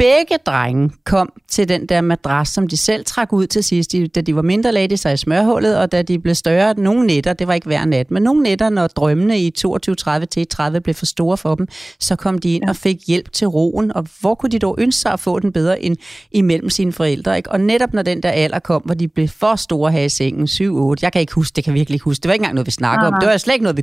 begge drenge kom til den der madras, som de selv trak ud til sidst, da de var mindre, lagde de sig i smørhullet, og da de blev større, nogle nætter, det var ikke hver nat, men nogle nætter, når drømmene i 22.30 til 30 blev for store for dem, så kom de ind og fik hjælp til roen, og hvor kunne de dog ønske sig at få den bedre end imellem sine forældre, ikke? Og netop når den der alder kom, hvor de blev for store her i sengen, 7-8, jeg kan ikke huske, det kan jeg virkelig ikke huske, det var ikke engang noget, vi snakkede om, det var slet ikke noget, vi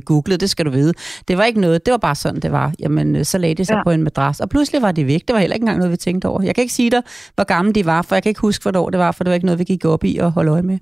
googlede, det skal du vide. Det var ikke noget, det var bare sådan, det var. Jamen, så lagde de sig ja. på en madras, og pludselig var de væk, det var heller ikke engang noget, vi tænkte over. Jeg kan ikke sige dig, hvor gamle de var, for jeg kan ikke huske, hvornår det var, for det var ikke noget, vi gik op i og holde øje med.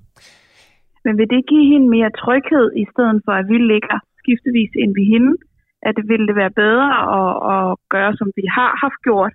Men vil det give hende mere tryghed, i stedet for at vi ligger skiftevis ind ved hende? At det ville det være bedre at, at gøre, som vi har haft gjort,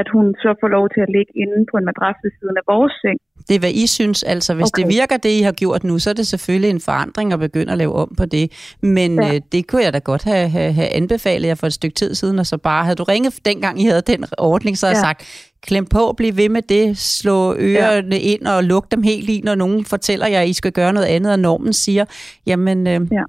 at hun så får lov til at ligge inde på en madras ved siden af vores seng. Det er, hvad I synes. Altså, hvis okay. det virker, det I har gjort nu, så er det selvfølgelig en forandring at begynde at lave om på det. Men ja. øh, det kunne jeg da godt have, have, have anbefalet jer for et stykke tid siden, og så bare, havde du ringet dengang I havde den ordning, så havde ja. jeg sagt, klem på, bliv ved med det, slå ørerne ja. ind og luk dem helt i, når nogen fortæller jer, at I skal gøre noget andet, og normen siger, jamen, øh, ja.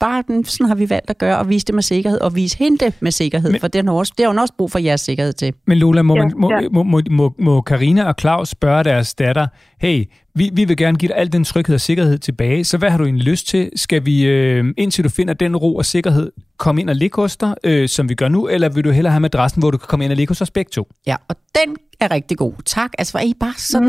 bare sådan har vi valgt at gøre, og vise det med sikkerhed, og vise hende det med sikkerhed, men, for det har, også, det har hun også brug for jeres sikkerhed til. Men Lola, må, ja, man, må, ja. må, må, må, må Carina og Claus spørge deres datter, hey, vi, vi vil gerne give dig al den tryghed og sikkerhed tilbage, så hvad har du egentlig lyst til? Skal vi, øh, indtil du finder den ro og sikkerhed, komme ind og ligge hos dig, øh, som vi gør nu, eller vil du hellere have madrassen, hvor du kan komme ind og ligge hos os begge to? Ja, og den er rigtig god. Tak. Altså, var I bare sådan,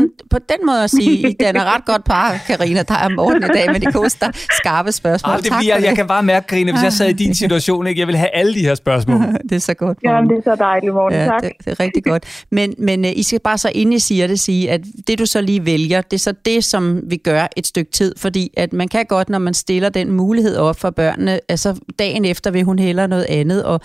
mm. på den måde at sige, I den er ret godt par, Karina, der er morgen i dag, men det koster skarpe spørgsmål. Arh, det bliver, jeg, jeg kan bare mærke, Karina, hvis jeg sad i din situation, ikke, jeg vil have alle de her spørgsmål. det er så godt. Ja, det er så dejligt, morgen. Ja, tak. Det, det, er rigtig godt. Men, men uh, I skal bare så, inden I siger det, sige, at det du så lige vælger, det er så det, som vi gør et stykke tid, fordi at man kan godt, når man stiller den mulighed op for børnene, altså dagen efter vil hun hellere noget andet, og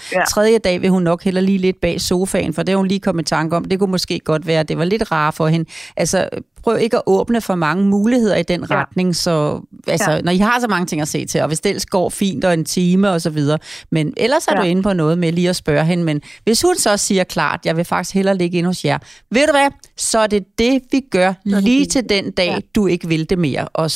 ja. tredje dag vil hun nok heller lige lidt bag sofaen, for det er hun lige kommet i tanke om, det kunne måske måske godt være, at det var lidt rart for hende. Altså, prøv ikke at åbne for mange muligheder i den ja. retning, så altså, ja. når I har så mange ting at se til, og hvis det går fint og en time og så videre, men ellers er ja. du inde på noget med lige at spørge hende, men hvis hun så siger klart, jeg vil faktisk hellere ligge ind hos jer, ved du hvad, så er det det, vi gør lige til den dag, ja. du ikke vil det mere, og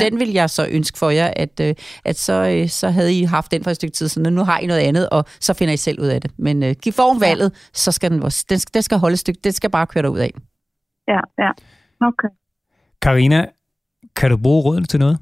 Ja. Den vil jeg så ønske for jer, at, øh, at så, øh, så havde I haft den for et stykke tid siden, nu har I noget andet, og så finder I selv ud af det. Men uh, giv form valget, ja. så skal den, den, den skal holde et stykke, den skal bare køre ud af. Ja, ja. Okay. Karina, kan du bruge rådene til noget?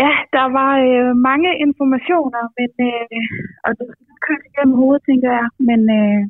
Ja, der var øh, mange informationer, men, øh, og det kørte igennem hovedet, tænker jeg. Men, øh,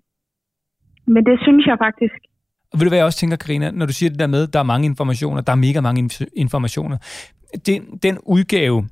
men det synes jeg faktisk og ved du hvad jeg også tænker, Karina, når du siger det der med, der er mange informationer, der er mega mange informationer. Den, den udgave,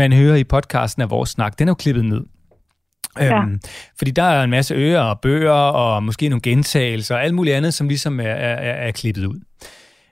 man hører i podcasten af vores snak, den er jo klippet ned. Ja. Øhm, fordi der er en masse øger og bøger, og måske nogle gentagelser, og alt muligt andet, som ligesom er, er, er klippet ud.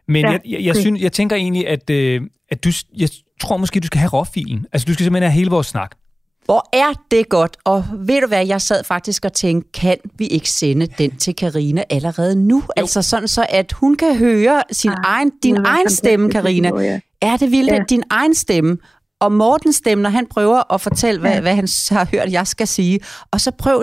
Men ja. jeg, jeg, jeg, synes, jeg tænker egentlig, at, øh, at du, jeg tror måske, du skal have råfilen. Altså, du skal simpelthen have hele vores snak. Hvor er det godt, og ved du hvad, jeg sad faktisk og tænkte, kan vi ikke sende den til Karina allerede nu? Jo. Altså sådan så, at hun kan høre sin ah, egen, din egen stemme, Karina. Er det vildt, ja. din egen stemme? Og Mortens stemme, når han prøver at fortælle, hvad, hvad han har hørt, jeg skal sige. Og så prøv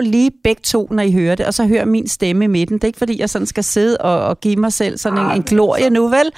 lige begge to, når I hører det, og så hør min stemme i midten. Det er ikke, fordi jeg sådan skal sidde og, og give mig selv sådan en, en glorie nu, vel?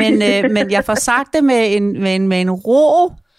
Men, øh, men jeg får sagt det med en, med en, med en ro,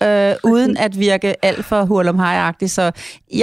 øh, uden at virke alt for hurlumhej-agtigt. Så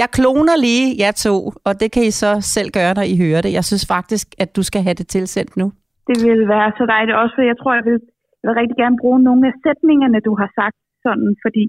jeg kloner lige jer to, og det kan I så selv gøre, når I hører det. Jeg synes faktisk, at du skal have det tilsendt nu. Det vil være så dejligt også, for jeg tror, jeg vil, jeg vil rigtig gerne bruge nogle af sætningerne, du har sagt sådan, fordi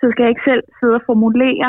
så skal jeg ikke selv sidde og formulere,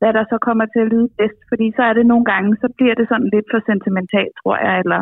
hvad der så kommer til at lyde bedst, fordi så er det nogle gange, så bliver det sådan lidt for sentimentalt, tror jeg, eller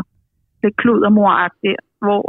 lidt klud og moragtigt, hvor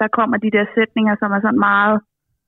der kommer de der sætninger, som er sådan meget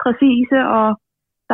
præcise og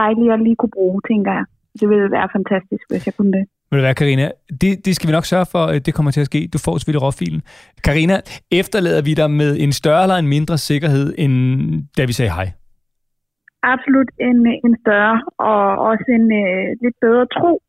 dejlige at lige kunne bruge, tænker jeg. Det ville være fantastisk, hvis jeg kunne det. Vil det være, Karina? Det, det skal vi nok sørge for, at det kommer til at ske. Du får selvfølgelig råfilen. Karina, efterlader vi dig med en større eller en mindre sikkerhed, end da vi sagde hej? Absolut en, en større, og også en uh, lidt bedre tro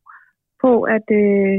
på, at uh,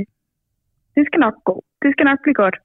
det skal nok gå. Det skal nok blive godt.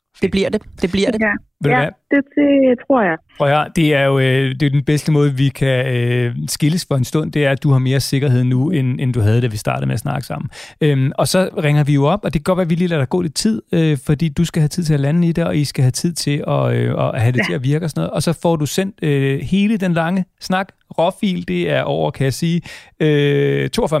Det bliver det. Det bliver det. Ja. Ved ja, det, det tror jeg. Prøv at det er jo øh, det er den bedste måde, vi kan øh, skilles for en stund, det er, at du har mere sikkerhed nu, end, end du havde, da vi startede med at snakke sammen. Øhm, og så ringer vi jo op, og det kan godt være, at vi lige lader dig gå lidt tid, øh, fordi du skal have tid til at lande i det, og I skal have tid til at, øh, at have det ja. til at virke og sådan noget. Og så får du sendt øh, hele den lange snak, råfil, det er over, kan jeg sige, øh, 42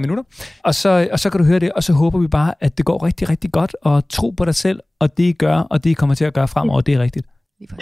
minutter. Og så, og så kan du høre det, og så håber vi bare, at det går rigtig, rigtig godt, og tro på dig selv, og det I gør, og det I kommer til at gøre fremover, det er rigtigt.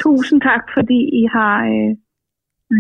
Tusind tak, fordi I har øh,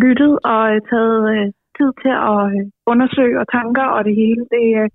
lyttet og øh, taget øh, tid til at øh, undersøge og tanker og det hele. Det øh,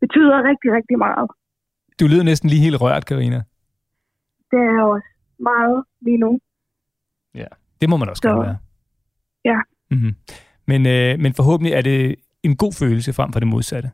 betyder rigtig, rigtig meget. Du lyder næsten lige helt rørt, Karina. Det er også meget lige nu. Ja, det må man også Så, gerne være. Ja. Mm-hmm. Men, øh, men forhåbentlig er det en god følelse frem for det modsatte.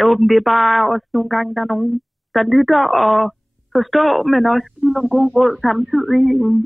Jo, men det er bare også nogle gange, der er nogen, der lytter og forstå, men også give nogle gode råd samtidig,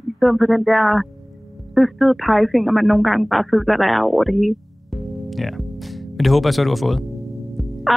i, stedet for den der løftede pegefinger, man nogle gange bare føler, der er over det hele. Ja, men det håber jeg så, du har fået.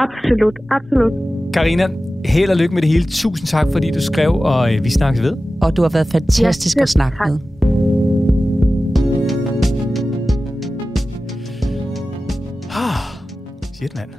Absolut, absolut. Karina, held og lykke med det hele. Tusind tak, fordi du skrev, og øh, vi snakkes ved. Og du har været fantastisk ja, at snakke tak. med. Ah, shit, mand.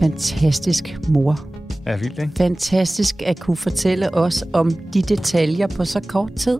Fantastisk mor. Ja, vildt, ikke? Fantastisk at kunne fortælle os om de detaljer på så kort tid.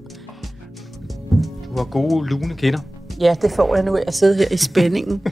Du har gode, lune kinder. Ja, det får jeg nu af at sidde her i spændingen.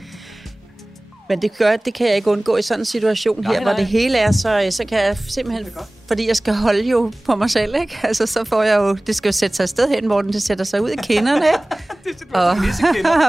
Men det gør, det kan jeg ikke undgå i sådan en situation nej, her, nej. hvor det hele er, så, så kan jeg simpelthen, fordi jeg skal holde jo på mig selv, ikke? Altså, så får jeg jo, det skal jo sætte sig et sted hen, hvor den sætter sig ud i kinderne, det er og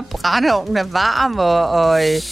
brændeovnen er varm, og, og øh,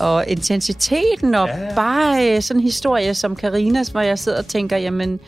og intensiteten, og ja, bare øh, sådan en historie som Karinas, hvor jeg sidder og tænker, jamen,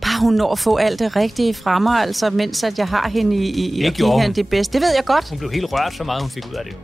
bare hun når at få alt det rigtige fra mig, altså, mens at jeg har hende i, i det give hende det bedste. Det ved jeg godt. Hun blev helt rørt så meget, hun fik ud af det jo.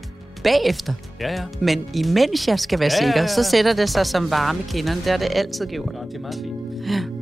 Bagefter. Ja, ja. Men imens jeg skal være ja, sikker, ja, ja. så sætter det sig som varme kinderne. Det har det altid gjort. Nå, det er meget fint. Ja.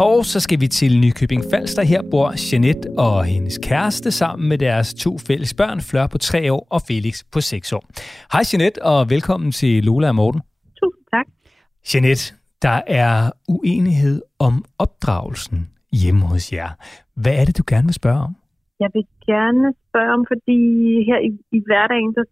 Og så skal vi til Nykøbing Falster. Her bor Jeanette og hendes kæreste sammen med deres to fælles børn, Flør på 3 år og Felix på 6 år. Hej Jeanette, og velkommen til Lola og Morten. Tusind tak. Jeanette, der er uenighed om opdragelsen hjemme hos jer. Hvad er det, du gerne vil spørge om? Jeg vil gerne spørge om, fordi her i, i hverdagen, der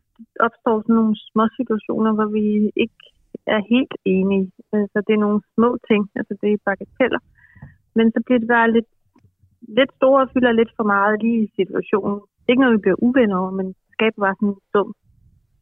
opstår sådan nogle små situationer, hvor vi ikke er helt enige. Altså, det er nogle små ting, altså det er bagateller. Men så bliver det bare lidt, lidt store og fylder lidt for meget lige i situationen. Det er ikke noget, vi bliver uvenner over, men skaber bare sådan en dum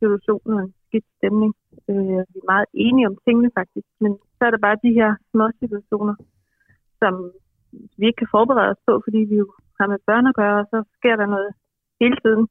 situation og en skidt stemning. Øh, vi er meget enige om tingene faktisk, men så er der bare de her små situationer, som vi ikke kan forberede os på, fordi vi jo har med børn at gøre, og så sker der noget hele tiden.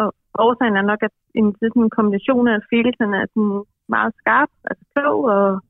Og årsagen er nok, at en, sådan en kombination af følelserne er sådan meget skarp, altså klog, og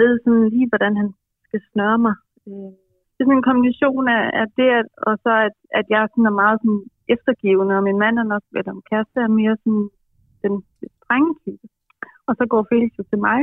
ved sådan lige, hvordan han skal snøre mig. Øh, det er sådan en kombination af, af det, at, og så at, at jeg sådan er meget sådan eftergivende, og min mand er nok, eller min kæreste er mere sådan den strenge type. Og så går Felix jo til mig,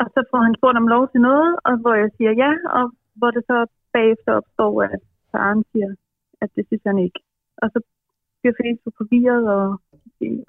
og så får han spurgt om lov til noget, og hvor jeg siger ja, og hvor det så bagefter opstår, at faren siger, at det synes han ikke. Og så bliver Felix forvirret og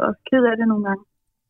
også ked af det nogle gange.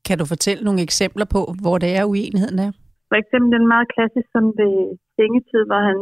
Kan du fortælle nogle eksempler på, hvor det er uenigheden er? For eksempel den meget klassisk som ved sengetid, hvor han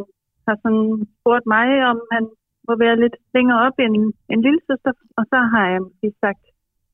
har sådan spurgt mig, om han må være lidt længere op end en lille søster, og så har jeg måske sagt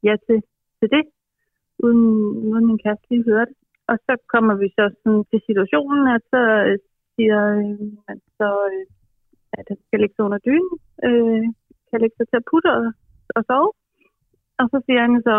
ja til, til det, uden, uden min kæreste lige høre. Og så kommer vi så sådan til situationen, at så øh, siger øh, man så, øh, at han skal ligge sig under dynen, øh, kan lægge sig til at putte og, og sove. Og så siger han så,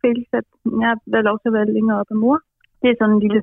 Felix, at jeg har lov til at være længere op af mor. Det er sådan en lille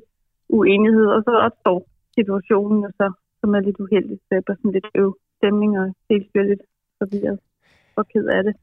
uenighed, og så opstår situationen, og så, som er lidt uheldigt, så er sådan lidt øv stemning, og Felix bliver lidt forvirret og ked af det.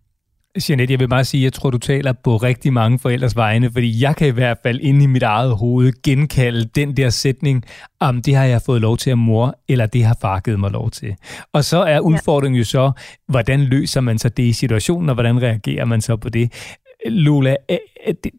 Jeanette, jeg vil bare sige, at jeg tror, du taler på rigtig mange forældres vegne, fordi jeg kan i hvert fald inde i mit eget hoved genkalde den der sætning, om det har jeg fået lov til af mor, eller det har far givet mig lov til. Og så er udfordringen jo så, hvordan løser man så det i situationen, og hvordan reagerer man så på det? Lola,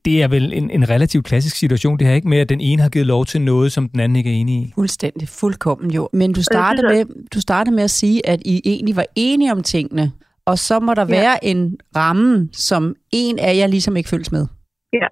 det er vel en, en relativt klassisk situation, det her ikke med, at den ene har givet lov til noget, som den anden ikke er enig i? Fuldstændig, fuldkommen jo. Men du startede, med, du startede med at sige, at I egentlig var enige om tingene, og så må der ja. være en ramme, som en af jer ligesom ikke følges med. Ja,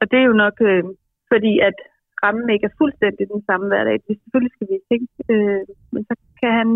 og det er jo nok øh, fordi, at rammen ikke er fuldstændig den samme hver dag. Vi selvfølgelig skal vi tænke, øh, men så kan han,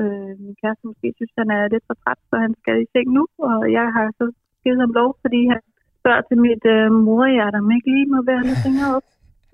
øh, min kæreste måske synes, han er lidt for træt, så han skal i seng nu, og jeg har så givet ham lov, fordi han spørger til mit øh, morhjerte, om ikke lige må være lidt længere op.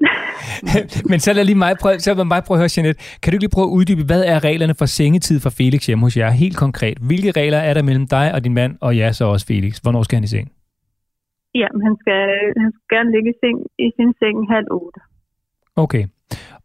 Men så lad lige mig prøve, så lad mig prøve at høre, Jeanette. Kan du ikke lige prøve at uddybe, hvad er reglerne for sengetid for Felix hjemme hos jer? Helt konkret. Hvilke regler er der mellem dig og din mand, og ja, så også Felix? Hvornår skal han i seng? Ja, han skal, han skal gerne ligge i, seng, i sin seng halv otte. Okay.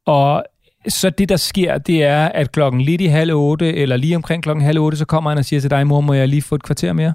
Og så det, der sker, det er, at klokken lidt i halv otte, eller lige omkring klokken halv otte, så kommer han og siger til dig, mor, må jeg lige få et kvarter mere?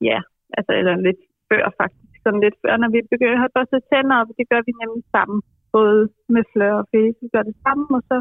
Ja, altså eller lidt før faktisk. Sådan lidt før, når vi begynder at børste tænder op, det gør vi nemlig sammen både med Fleur og Felix. Vi gør det sammen, og så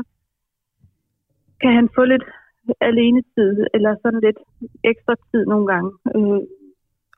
kan han få lidt alene tid, eller sådan lidt ekstra tid nogle gange. Øh,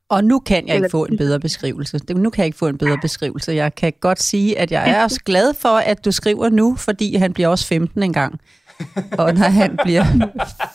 og nu kan jeg ikke få en bedre beskrivelse. Nu kan jeg ikke få en bedre beskrivelse. Jeg kan godt sige, at jeg er også glad for, at du skriver nu, fordi han bliver også 15 en gang. Og når han bliver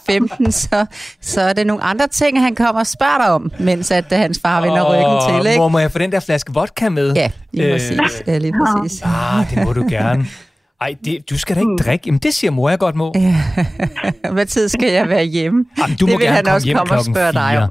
15, så, så er det nogle andre ting, han kommer og spørger dig om, mens at hans far vender oh, ryggen til. Ikke? Mor, må jeg få den der flaske vodka med? Ja, lige øh, præcis. Ja, lige præcis. Ah, det må du gerne. Ej, det, du skal da ikke drikke. Jamen, det siger mor, jeg godt må. Ja. Hvad tid skal jeg være hjemme? Jamen, du det må vil gerne han også komme og spørge dig om.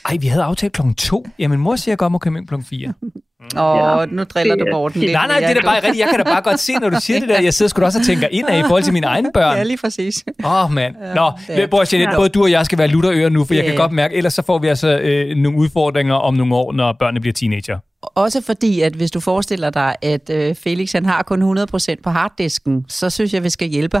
Ej, vi havde aftalt klokken to. Jamen, mor siger, jeg godt må komme ind klokken fire. Åh, oh, nu driller du Morten lidt. Nej, nej, det er da bare rigtigt. Jeg kan da bare godt se, når du siger det der. Jeg sidder sgu da også og tænker ind af i forhold til mine egne børn. Ja, lige præcis. Åh, oh, mand. Nå, ja, bror Jeanette, både du og jeg skal være lutterører nu, for jeg kan godt mærke, ellers så får vi altså øh, nogle udfordringer om nogle år, når børnene bliver teenager. Også fordi, at hvis du forestiller dig, at øh, Felix han har kun 100% på harddisken, så synes jeg, vi skal hjælpe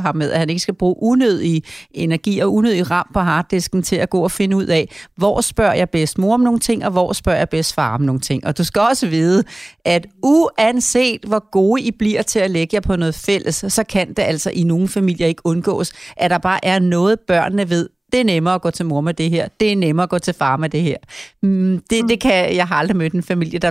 ham med, at han ikke skal bruge unødig energi og unødig ram på harddisken til at gå og finde ud af, hvor spørger jeg bedst mor om nogle ting, og hvor spørger jeg bedst far om nogle ting. Og du skal også vide, at uanset hvor gode I bliver til at lægge jer på noget fælles, så kan det altså i nogle familier ikke undgås, at der bare er noget, børnene ved, det er nemmere at gå til mor med det her, det er nemmere at gå til far med det her. Mm, det, det kan, jeg har aldrig mødt en familie, der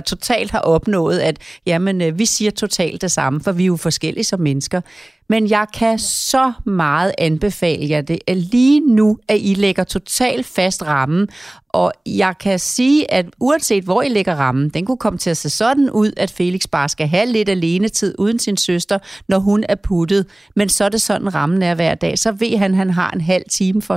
totalt har opnået, at jamen, øh, vi siger totalt det samme, for vi er jo forskellige som mennesker. Men jeg kan så meget anbefale jer det, at lige nu, at I lægger totalt fast rammen, og jeg kan sige, at uanset hvor I lægger rammen, den kunne komme til at se sådan ud, at Felix bare skal have lidt alenetid uden sin søster, når hun er puttet. Men så er det sådan, rammen er hver dag. Så ved han, at han har en halv time for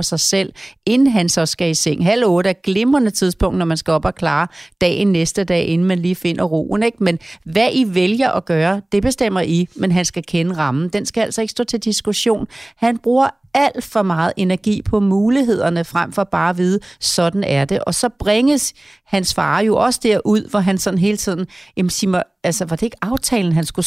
sig selv, inden han så skal i seng. Halv otte er glimrende tidspunkt, når man skal op og klare dagen næste dag, inden man lige finder roen. Ikke? Men hvad I vælger at gøre, det bestemmer I, men han skal kende rammen. Den skal altså ikke stå til diskussion. Han bruger alt for meget energi på mulighederne, frem for bare at vide, sådan er det. Og så bringes hans far jo også derud, hvor han sådan hele tiden, jamen sig mig, altså var det ikke aftalen, han skulle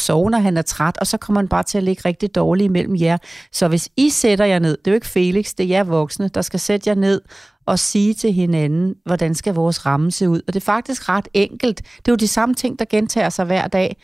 sove, når han er træt, og så kommer han bare til at ligge rigtig dårligt imellem jer. Så hvis I sætter jer ned, det er jo ikke Felix, det er jer voksne, der skal sætte jer ned og sige til hinanden, hvordan skal vores ramme se ud. Og det er faktisk ret enkelt. Det er jo de samme ting, der gentager sig hver dag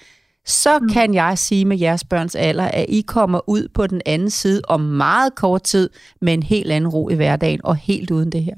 så mm. kan jeg sige med jeres børns alder, at I kommer ud på den anden side om meget kort tid med en helt anden ro i hverdagen og helt uden det her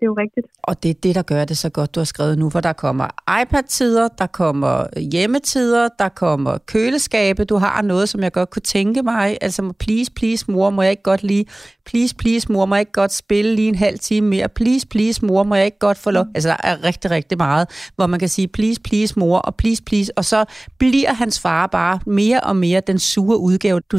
det er jo rigtigt. Og det er det, der gør det så godt, du har skrevet nu, for der kommer iPad-tider, der kommer hjemmetider, der kommer køleskabe, du har noget, som jeg godt kunne tænke mig, altså please, please mor, må jeg ikke godt lige, please, please mor, må jeg ikke godt spille lige en halv time mere, please, please mor, må jeg ikke godt få lov, mm. altså der er rigtig, rigtig meget, hvor man kan sige please, please mor, og please, please, og så bliver hans far bare mere og mere den sure udgave. Du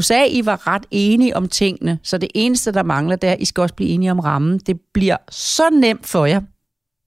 sagde, I var ret enige om tingene, så det eneste, der mangler, det er, at I skal også blive enige om rammen. Det bliver så nemt for jer.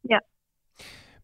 Ja.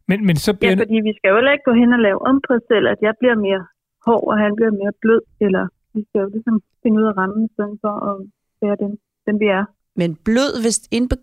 Men, men så bliver... Ja, fordi vi skal jo heller ikke gå hen og lave om på os selv, at jeg bliver mere hård, og han bliver mere blød, eller vi skal jo ligesom finde ud af rammen, i stedet for at være den, den vi er. Men blød, hvis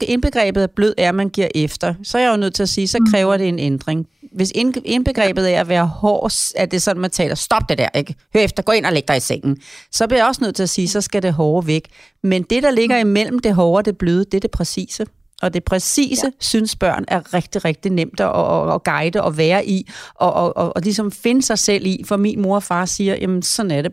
indbegrebet af blød er, at man giver efter, så er jeg jo nødt til at sige, så mm. kræver det en ændring. Hvis indbegrebet er at være hård, at det er sådan, man taler, stop det der, ikke? Hør efter, gå ind og læg dig i sengen. Så bliver jeg også nødt til at sige, så skal det hårde væk. Men det, der ligger imellem det hårde og det bløde, det er det præcise. Og det præcise, ja. synes børn, er rigtig, rigtig nemt at, at, at guide og være i, og, og, og, og ligesom finde sig selv i. For min mor og far siger, jamen sådan er det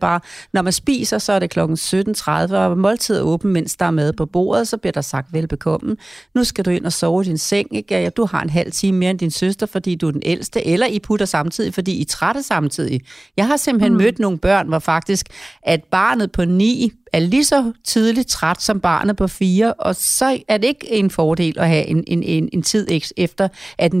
bare. Når man spiser, så er det klokken 17.30, og måltid er åben, mens der er mad på bordet, så bliver der sagt velbekomme. Nu skal du ind og sove i din seng, ikke? Du har en halv time mere end din søster, fordi du er den ældste, eller I putter samtidig, fordi I er trætte samtidig. Jeg har simpelthen mm. mødt nogle børn, hvor faktisk, at barnet på ni er lige så tidligt træt som barnet på fire, og så er det ikke en fordel at have en, en, en, en tid efter, at den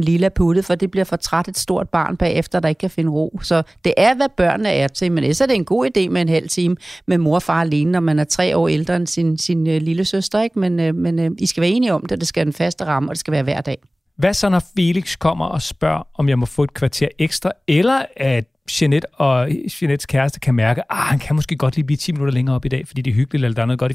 lille er puttet, for det bliver for træt et stort barn bagefter, der ikke kan finde ro. Så det er, hvad børnene er til, men så er det en god idé med en halv time med mor og far alene, når man er tre år ældre end sin, sin øh, lille søster, ikke? Men, øh, men øh, I skal være enige om det, det skal være en faste ramme, og det skal være hver dag. Hvad så, når Felix kommer og spørger, om jeg må få et kvarter ekstra, eller at Jeanette og Jeanettes kæreste kan mærke, at ah, han kan måske godt lige blive 10 minutter længere op i dag, fordi det er hyggeligt, eller der er noget godt i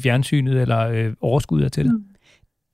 fjernsynet, eller øh, overskud til det. Mm.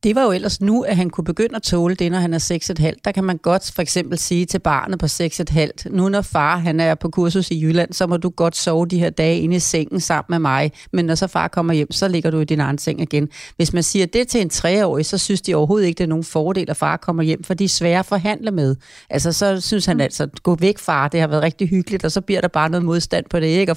Det var jo ellers nu, at han kunne begynde at tåle det, når han er 6,5. Der kan man godt for eksempel sige til barnet på 6,5, nu når far han er på kursus i Jylland, så må du godt sove de her dage inde i sengen sammen med mig. Men når så far kommer hjem, så ligger du i din egen seng igen. Hvis man siger det til en treårig, så synes de overhovedet ikke, det er nogen fordel, at far kommer hjem, for de er svære at forhandle med. Altså så synes han altså, gå væk far, det har været rigtig hyggeligt, og så bliver der bare noget modstand på det, ikke? Og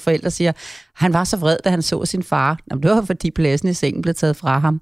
forældre siger, han var så vred, da han så sin far. Jamen, det var fordi pladsen i sengen blev taget fra ham.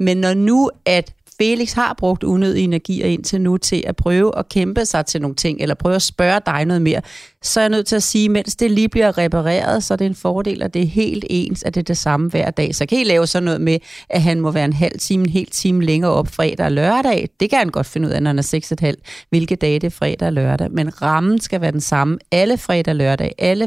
Men når nu, at Felix har brugt unødige energier indtil nu til at prøve at kæmpe sig til nogle ting, eller prøve at spørge dig noget mere, så er jeg nødt til at sige, mens det lige bliver repareret, så er det en fordel, at det er helt ens, at det er det samme hver dag. Så kan I lave sådan noget med, at han må være en halv time, en hel time længere op fredag og lørdag. Det kan han godt finde ud af, når han er 6,5, hvilke dage det er fredag og lørdag. Men rammen skal være den samme alle fredag og lørdag, alle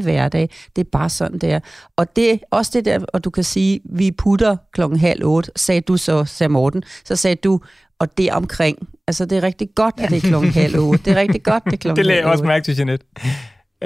hverdag. Det er bare sådan, det er. Og det er også det der, og du kan sige, vi putter klokken halv otte, sagde du så, sagde Morten, så sagde du, og det omkring. Altså, det er rigtig godt, at det er klokken halv otte. Det er rigtig godt, det er klokken Det lagde jeg også mærke til, Jeanette.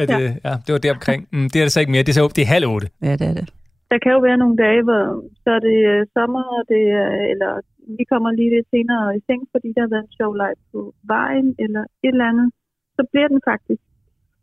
At, ja. Øh, ja, det var det omkring. Mm, det er det så ikke mere. Det er, så, det er halv otte. Ja, det er det. Der kan jo være nogle dage, hvor så er det uh, sommer, og det, uh, eller vi kommer lige lidt senere i seng, fordi der har været en sjov leg på vejen, eller et eller andet. Så bliver den faktisk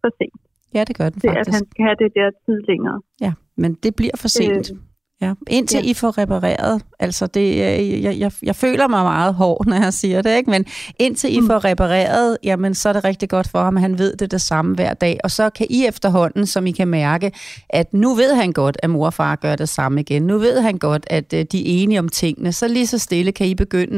for sent. Ja, det gør den faktisk. Det, at han skal have det der tid længere. Ja, men det bliver for sent. Øh, Ja, indtil ja. I får repareret. Altså, det, øh, jeg, jeg, jeg føler mig meget hård, når jeg siger det, ikke? men indtil I mm. får repareret, jamen, så er det rigtig godt for ham, han ved det det samme hver dag. Og så kan I efterhånden, som I kan mærke, at nu ved han godt, at mor og far gør det samme igen. Nu ved han godt, at øh, de er enige om tingene. Så lige så stille kan I begynde,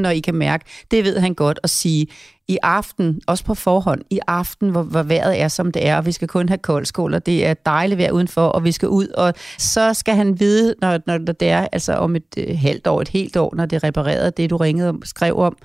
når I kan mærke, det ved han godt, at sige, i aften, også på forhånd, i aften, hvor, hvor vejret er, som det er, og vi skal kun have koldskål, og det er dejligt vejr udenfor, og vi skal ud, og så skal han vide, når, når det er altså om et øh, halvt år, et helt år, når det er repareret, det du ringede og skrev om,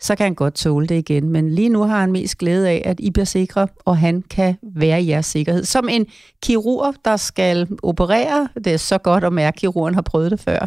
så kan han godt tåle det igen. Men lige nu har han mest glæde af, at I bliver sikre, og han kan være i jeres sikkerhed. Som en kirurg, der skal operere, det er så godt at mærke, at kirurgen har prøvet det før,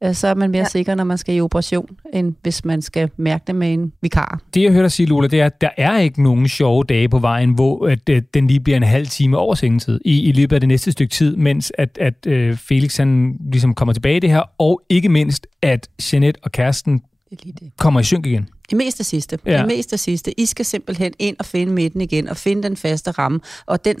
så er man mere ja. sikker, når man skal i operation, end hvis man skal mærke det med en vikar. Det, jeg hørte dig sige, Lola, det er, at der er ikke nogen sjove dage på vejen, hvor at, at den lige bliver en halv time over sengetid i, i løbet af det næste stykke tid, mens at, at uh, Felix han ligesom kommer tilbage i det her, og ikke mindst, at Jeanette og kæresten det lige det. kommer i synk igen. Det mest det sidste. Ja. Det mest det sidste. I skal simpelthen ind og finde midten igen, og finde den faste ramme, og den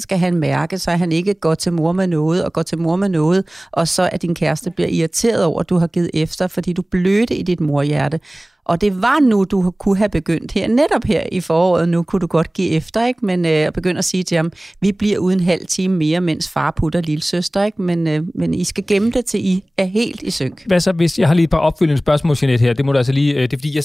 skal han mærke, så han ikke går til mor med noget, og går til mor med noget, og så at din kæreste bliver irriteret over, at du har givet efter, fordi du blødte i dit morhjerte. Og det var nu, du kunne have begyndt her. Netop her i foråret, nu kunne du godt give efter, ikke? men øh, begynde at sige til ham, vi bliver uden en halv time mere, mens far putter lille søster, ikke? Men, øh, men I skal gemme det til I er helt i synk. Hvad så, hvis jeg har lige et par opfølgende spørgsmål, Jeanette, her? Det må du altså lige, øh, det er fordi, jeg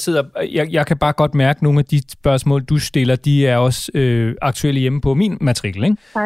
sidder, jeg, jeg kan bare godt mærke, at nogle af de spørgsmål, du stiller, de er også øh, aktuelle hjemme på min matrikel, ikke?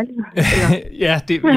ja, det, ja,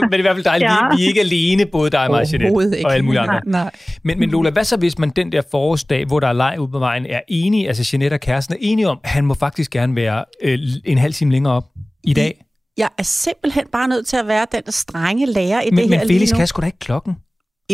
men det er i hvert fald dejligt. Ja. Vi, vi er ikke alene, både dig og mig, Jeanette, og alle mulige andre. Nej. Men, men Lola, hvad så, hvis man den der forårsdag, hvor der er leg ude på vejen, er enige, altså Jeanette og kæresten er enige om, at han må faktisk gerne være øh, en halv time længere op i dag? Jeg er simpelthen bare nødt til at være den strenge lærer i men, det her Men Felix kan sgu da ikke klokken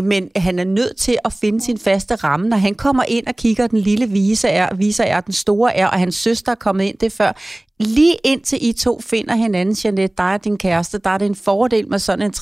men han er nødt til at finde sin faste ramme. Når han kommer ind og kigger, den lille vise er, viser er, den store er, og hans søster er kommet ind det før. Lige indtil I to finder hinanden, Jeanette, dig og din kæreste, der er det en fordel med sådan en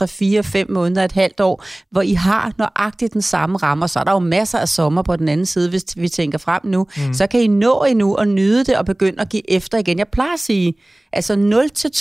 3-4-5 måneder, et halvt år, hvor I har nøjagtigt den samme ramme, og så er der jo masser af sommer på den anden side, hvis vi tænker frem nu. Mm. Så kan I nå endnu og nyde det og begynde at give efter igen. Jeg plejer at sige, altså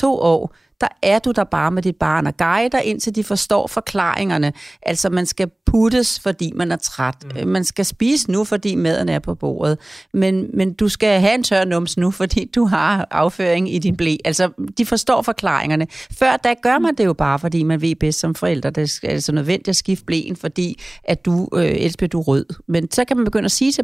0-2 år, der er du der bare med dit barn og guider, indtil de forstår forklaringerne. Altså, man skal puttes, fordi man er træt. Mm. Man skal spise nu, fordi maden er på bordet. Men, men du skal have en tør nums nu, fordi du har afføring i din blæ. Altså, de forstår forklaringerne. Før da gør man det jo bare, fordi man ved bedst som forældre. Det er altså nødvendigt at skifte blæen, fordi at du, øh, elsker du rød. Men så kan man begynde at sige til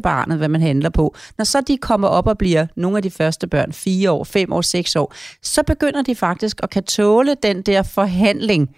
barnet, hvad man handler på. Når så de kommer op og bliver nogle af de første børn, fire år, fem år, seks år, så begynder de faktisk at kan tåle den der forhandling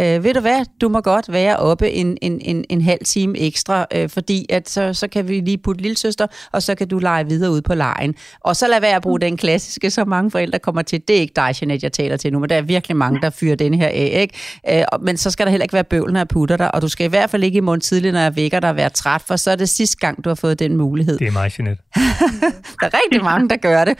øh, ved du hvad, du må godt være oppe en, en, en, en halv time ekstra, øh, fordi at så, så kan vi lige putte lille søster, og så kan du lege videre ud på lejen. Og så lad være at bruge den klassiske, så mange forældre kommer til. Det er ikke dig, Jeanette, jeg taler til nu, men der er virkelig mange, der fyrer den her af. Ikke? Øh, men så skal der heller ikke være bøvl, når jeg putter dig, og du skal i hvert fald ikke i morgen tidlig, når jeg vækker dig, være træt, for så er det sidste gang, du har fået den mulighed. Det er mig, Jeanette. der er rigtig mange, der gør det,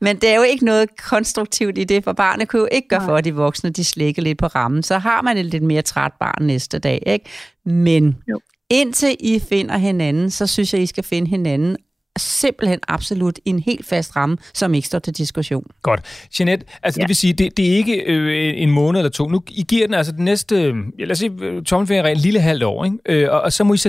men det er jo ikke noget konstruktivt i det, for barnet kunne jo ikke gøre for, at de voksne de slækker lidt på rammen. Så har man et lidt mere træt barn næste dag. Ikke? Men jo. indtil I finder hinanden, så synes jeg, I skal finde hinanden simpelthen absolut en helt fast ramme, som ikke står til diskussion. Godt. Jeanette, altså ja. det vil sige, det, det er ikke øh, en måned eller to. Nu I giver den altså den næste, ja, lad os sige, øh, tommelfingerregel, en lille halvt år, ikke? Øh, og, og så må I så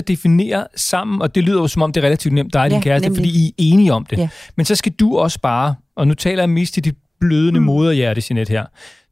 definere sammen, og det lyder jo som om, det er relativt nemt, dig og din ja, kæreste, nemlig. fordi I er enige om det. Ja. Men så skal du også bare, og nu taler jeg mest til dit blødende mm. moderhjerte, Jeanette her,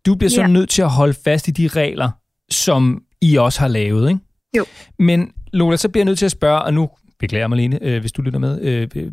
du bliver så ja. nødt til at holde fast i de regler, som I også har lavet, ikke? Jo. Men Lola, så bliver jeg nødt til at spørge, og nu beklager mig, Lene, øh, hvis du lytter med. Øh,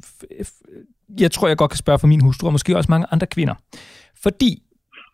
jeg tror, jeg godt kan spørge for min hustru, og måske også mange andre kvinder. Fordi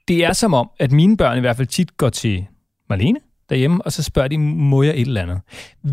det er som om, at mine børn i hvert fald tit går til Marlene, derhjemme, og så spørger de, må jeg et eller andet?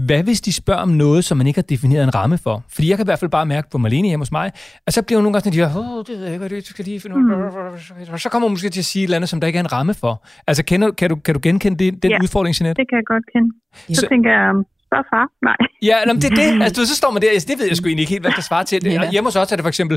Hvad hvis de spørger om noget, som man ikke har defineret en ramme for? Fordi jeg kan i hvert fald bare mærke på Malene hjemme hos mig, at så bliver hun nogle gange sådan, at oh, det ved jeg ikke, hvad det skal lige finde mm. Og så kommer hun måske til at sige et eller andet, som der ikke er en ramme for. Altså, kender, kan, du, kan du genkende det, den ja, udfordring, Jeanette? det kan jeg godt kende. Så, så tænker jeg, spørg far. Nej. Ja, nå, det er det. Altså, så står man der, altså, det ved jeg sgu egentlig ikke helt, hvad der svarer til. Det, ja. Hjemme hos os er det for eksempel,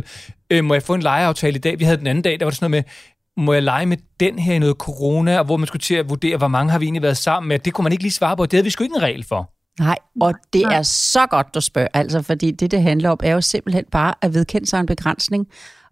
øh, må jeg få en lejeaftale i dag? Vi havde den anden dag, der var det sådan noget med, må jeg lege med den her i noget corona, og hvor man skulle til at vurdere, hvor mange har vi egentlig været sammen med. Det kunne man ikke lige svare på. Det havde vi sgu ikke en regel for. Nej, og det er så godt, du spørger, altså, fordi det, det handler om, er jo simpelthen bare at vedkende sig en begrænsning.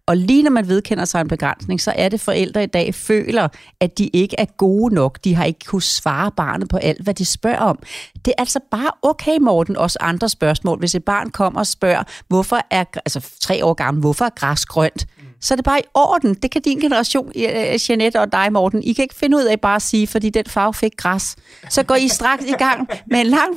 Og lige når man vedkender sig en begrænsning, så er det forældre i dag føler, at de ikke er gode nok. De har ikke kunnet svare barnet på alt, hvad de spørger om. Det er altså bare okay, Morten, også andre spørgsmål. Hvis et barn kommer og spørger, hvorfor er, altså tre år gammel, hvorfor er græs grønt? Så er det bare i orden. Det kan din generation, øh, Jeanette og dig, Morten, I kan ikke finde ud af bare at sige, fordi den farve fik græs. Så går I straks i gang med en lang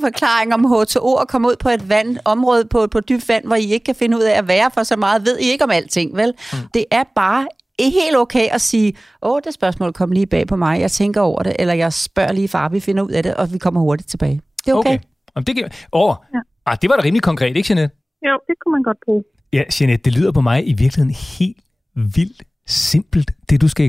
forklaring om H2O og kommer ud på et vand, område på, på dybt vand, hvor I ikke kan finde ud af at være for så meget. Ved I ikke om alting, vel? Mm. Det er bare helt okay at sige, åh, det spørgsmål kom lige bag på mig, jeg tænker over det, eller jeg spørger lige far, vi finder ud af det, og vi kommer hurtigt tilbage. Det er okay. okay. Om det, oh, ja. ah, det var da rimelig konkret, ikke Jeanette? Jo, det kunne man godt bruge. Ja, Jeanette, det lyder på mig i virkeligheden helt vildt simpelt, det du skal i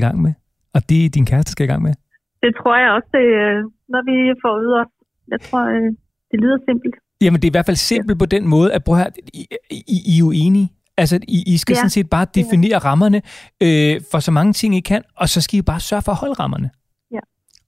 gang med, og det din kæreste skal i gang med. Det tror jeg også, det, øh, når vi får ud af. Jeg tror, øh, det lyder simpelt. Jamen, det er i hvert fald simpelt ja. på den måde, at prøv her, I, I, I er jo enige. Altså, I, I skal ja. sådan set bare definere rammerne øh, for så mange ting, I kan, og så skal I bare sørge for at holde rammerne.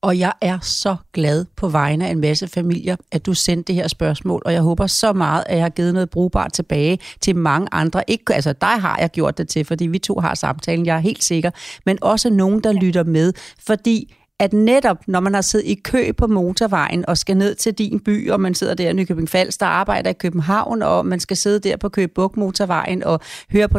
Og jeg er så glad på vegne af en masse familier, at du sendte det her spørgsmål, og jeg håber så meget, at jeg har givet noget brugbart tilbage til mange andre. Ikke, altså dig har jeg gjort det til, fordi vi to har samtalen, jeg er helt sikker, men også nogen, der lytter med, fordi at netop når man har siddet i kø på motorvejen og skal ned til din by, og man sidder der i Nykøbing Falster der arbejder i København, og man skal sidde der på Køge Buk motorvejen og høre på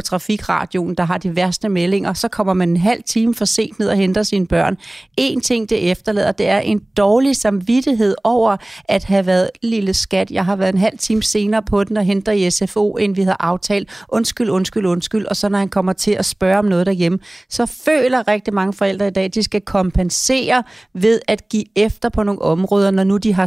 trafikradioen, der har de værste meldinger, så kommer man en halv time for sent ned og henter sine børn. En ting, det efterlader, det er en dårlig samvittighed over at have været lille skat. Jeg har været en halv time senere på den og henter i SFO, end vi havde aftalt. Undskyld, undskyld, undskyld. Og så når han kommer til at spørge om noget derhjemme, så føler rigtig mange forældre i dag, at de skal kompensere reagere ved at give efter på nogle områder, når nu de har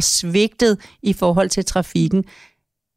svigtet i forhold til trafikken.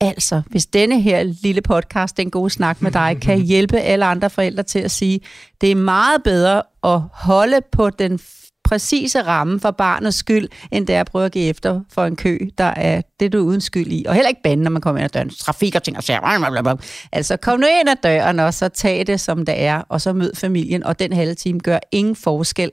Altså, hvis denne her lille podcast, Den gode snak med dig, kan hjælpe alle andre forældre til at sige, det er meget bedre at holde på den præcise ramme for barnets skyld, end det er at prøve at give efter for en kø, der er det, du er uden skyld i. Og heller ikke bande, når man kommer ind ad døren. Trafik og ting og sager. Altså, kom nu ind ad døren, og så tag det, som det er, og så mød familien, og den halve time gør ingen forskel.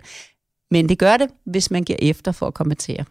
Men det gør det, hvis man giver efter for at kommentere.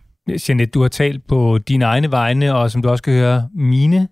Jeanette, du har talt på dine egne vegne, og som du også kan høre, mine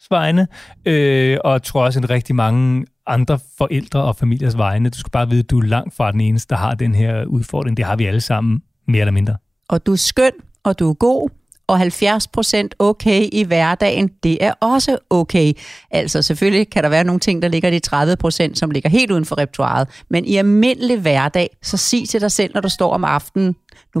vegne, øh, og tror også en rigtig mange andre forældre og familiers vegne. Du skal bare vide, at du er langt fra den eneste, der har den her udfordring. Det har vi alle sammen, mere eller mindre. Og du er skøn, og du er god, og 70% okay i hverdagen, det er også okay. Altså selvfølgelig kan der være nogle ting, der ligger i de 30%, som ligger helt uden for repertoiret, men i almindelig hverdag, så sig til dig selv, når du står om aftenen, nu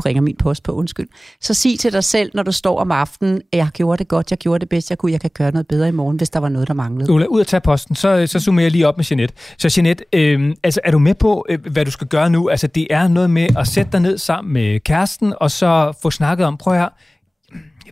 ringer min post på, undskyld, så sig til dig selv, når du står om aftenen, at jeg gjorde det godt, jeg gjorde det bedst, jeg kunne, jeg kan gøre noget bedre i morgen, hvis der var noget, der manglede. Ulla, ud at tage posten, så, så summerer jeg lige op med Jeanette. Så Jeanette, øh, altså er du med på, øh, hvad du skal gøre nu? Altså det er noget med at sætte dig ned sammen med kæresten, og så få snakket om, prøv her,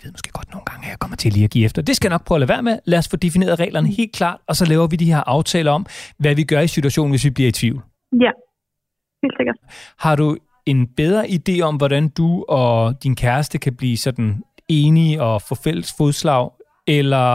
jeg ved måske godt nogle gange, at jeg kommer til lige at give efter. Det skal jeg nok prøve at lade være med. Lad os få defineret reglerne mm. helt klart, og så laver vi de her aftaler om, hvad vi gør i situationen, hvis vi bliver i tvivl. Ja, helt sikkert. Har du en bedre idé om, hvordan du og din kæreste kan blive sådan enige og få fælles fodslag, eller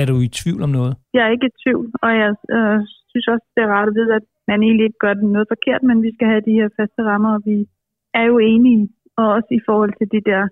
er du i tvivl om noget? Jeg er ikke i tvivl, og jeg øh, synes også, det er rart at vide, at man egentlig ikke gør noget forkert, men vi skal have de her faste rammer, og vi er jo enige, og også i forhold til de der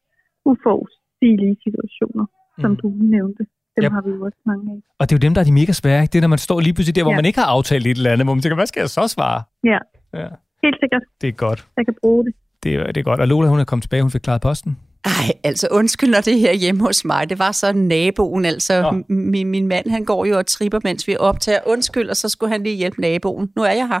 uforudsigelige stilige situationer, mm. som du nævnte. Dem yep. har vi jo også mange af. Og det er jo dem, der er de mega svære. Ikke? Det er, når man står lige pludselig der, hvor ja. man ikke har aftalt et eller andet, hvor man tænker, hvad skal jeg så svare? Ja, ja. helt sikkert. Det er godt. Jeg kan bruge det. Det er, det er godt. Og Lola, hun er kommet tilbage, hun fik klaret posten. Ej, altså undskyld, når det her hjemme hos mig, det var så naboen, altså min, min mand, han går jo og tripper, mens vi optager. Undskyld, og så skulle han lige hjælpe naboen. Nu er jeg her.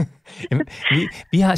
Jamen, vi, vi har,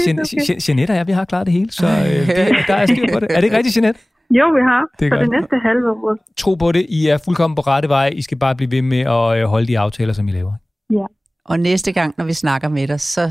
Jeanette og jeg, vi har klaret det hele, så øh, det, der er styr på det. Er det ikke rigtigt, Jeanette? Jo, vi har. Det for godt. det næste halve år. Tro på det. I er fuldkommen på rette vej. I skal bare blive ved med at øh, holde de aftaler, som I laver. Ja. Og næste gang, når vi snakker med dig, så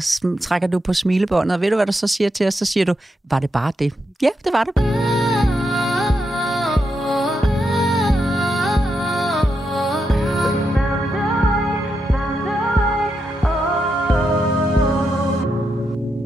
trækker du på smilebåndet, og ved du, hvad du så siger til os? Så siger du, var det bare det? Ja, det var det.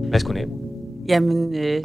Hvad skulle nabo? Jamen, øh,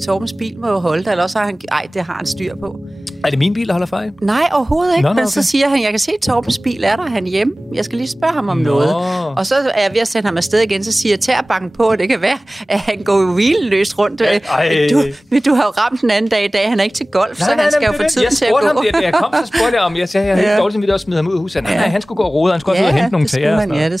Torbens bil må jo holde det, eller også har han... Ej, det har han styr på. Er det min bil, der holder fejl? Nej, overhovedet ikke. Nå, nå, okay. Men så siger han, jeg kan se, at Torbens bil er der, han hjemme. Jeg skal lige spørge ham om nå. noget. Og så er jeg ved at sende ham afsted igen, så siger jeg, tag banken på, det kan være, at han går hvileløst rundt. Ej. Du, du har jo ramt den anden dag i dag, han er ikke til golf, nej, så nej, han skal nej, jo få tid til at gå. Ham, jeg, jeg kom, så spurgte jeg om, jeg sagde, jeg havde ja. dårligt vidt også smide ham ud af huset. Nej, nej, han skulle gå og rode, han skulle ja, også ud og hente nogle tager. Han, ja, det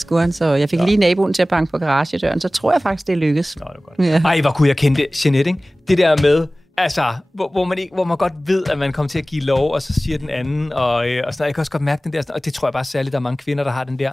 skulle han, så jeg fik lige naboen til at banke på garagedøren, så tror jeg faktisk, det lykkes. Nå, det er godt. Ja. Ej, hvor kunne jeg kende det, Jeanette, ikke? Det der med, Altså, hvor, hvor, man ikke, hvor man godt ved, at man kommer til at give lov, og så siger den anden, og, øh, og så jeg kan også godt mærke den der, og det tror jeg bare særligt, der er mange kvinder, der har den der,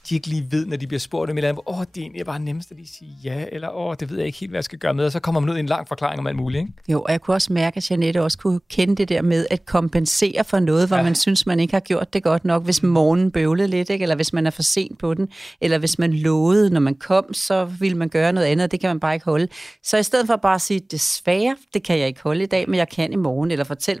de ikke lige ved, når de bliver spurgt om et eller andet, åh, det er egentlig bare nemmest at lige sige ja, eller åh, det ved jeg ikke helt, hvad jeg skal gøre med, og så kommer man ud i en lang forklaring om alt muligt, ikke? Jo, og jeg kunne også mærke, at Janette også kunne kende det der med at kompensere for noget, hvor ja. man synes, man ikke har gjort det godt nok, hvis morgenen bøvlede lidt, ikke? eller hvis man er for sent på den, eller hvis man lovede, når man kom, så ville man gøre noget andet, og det kan man bare ikke holde. Så i stedet for bare at sige, desværre, det kan jeg ikke holde i dag, men jeg kan i morgen, eller fortæl,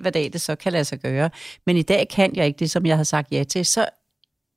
hvad dag det så kan lade sig gøre. Men i dag kan jeg ikke det, som jeg har sagt ja til, så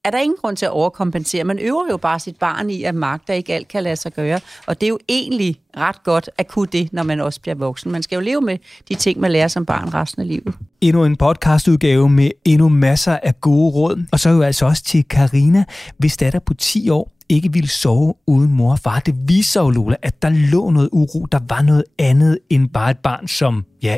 er der ingen grund til at overkompensere. Man øver jo bare sit barn i, at magter ikke alt kan lade sig gøre. Og det er jo egentlig ret godt at kunne det, når man også bliver voksen. Man skal jo leve med de ting, man lærer som barn resten af livet. Endnu en podcastudgave med endnu masser af gode råd. Og så jo altså også til Karina, hvis datter på 10 år ikke ville sove uden mor og far. Det viser jo, Lola, at der lå noget uro. Der var noget andet end bare et barn, som ja,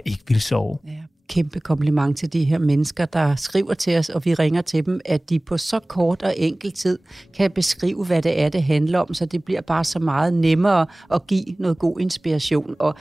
ikke ville sove. Ja kæmpe kompliment til de her mennesker, der skriver til os, og vi ringer til dem, at de på så kort og enkel tid kan beskrive, hvad det er, det handler om, så det bliver bare så meget nemmere at give noget god inspiration. Og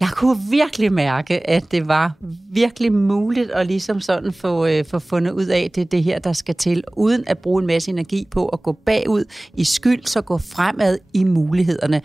jeg kunne virkelig mærke, at det var virkelig muligt at ligesom sådan få, øh, få fundet ud af, det det her, der skal til, uden at bruge en masse energi på at gå bagud i skyld, så gå fremad i mulighederne.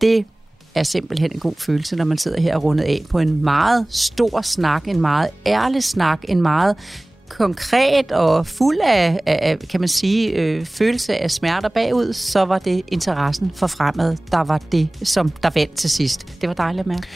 Det er simpelthen en god følelse, når man sidder her og rundet af på en meget stor snak, en meget ærlig snak, en meget konkret og fuld af, af kan man sige, øh, følelse af smerter bagud, så var det interessen for fremad, der var det, som der vandt til sidst. Det var dejligt at mærke.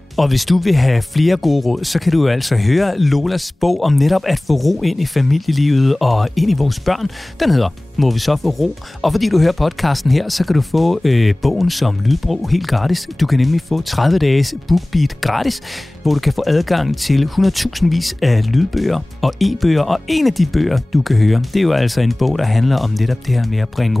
Og hvis du vil have flere gode råd, så kan du jo altså høre Lolas bog om netop at få ro ind i familielivet og ind i vores børn. Den hedder Må vi så få ro? Og fordi du hører podcasten her, så kan du få øh, bogen som lydbrug helt gratis. Du kan nemlig få 30 dages BookBeat gratis, hvor du kan få adgang til 100.000 vis af lydbøger og e-bøger. Og en af de bøger, du kan høre, det er jo altså en bog, der handler om netop det her med at bringe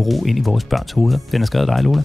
ro ind i vores børns hoveder. Den er skrevet af dig, Lola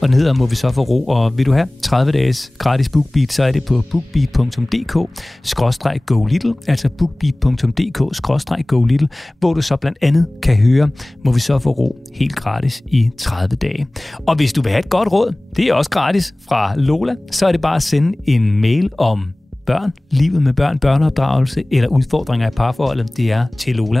og den hedder Må vi så få ro, og vil du have 30 dages gratis BookBeat, så er det på bookbeat.dk-go little, altså bookbeat.dk-go little, hvor du så blandt andet kan høre Må vi så få ro helt gratis i 30 dage. Og hvis du vil have et godt råd, det er også gratis fra Lola, så er det bare at sende en mail om børn, livet med børn, børneopdragelse eller udfordringer i parforholdet, det er til Lola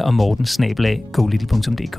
og Morten snabelag golittle.dk.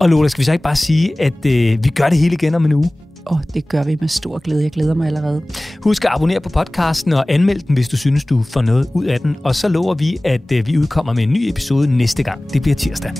Og Lola, skal vi så ikke bare sige, at øh, vi gør det hele igen om en uge? Og det gør vi med stor glæde. Jeg glæder mig allerede. Husk at abonnere på podcasten og anmeld den, hvis du synes, du får noget ud af den. Og så lover vi, at øh, vi udkommer med en ny episode næste gang. Det bliver tirsdag.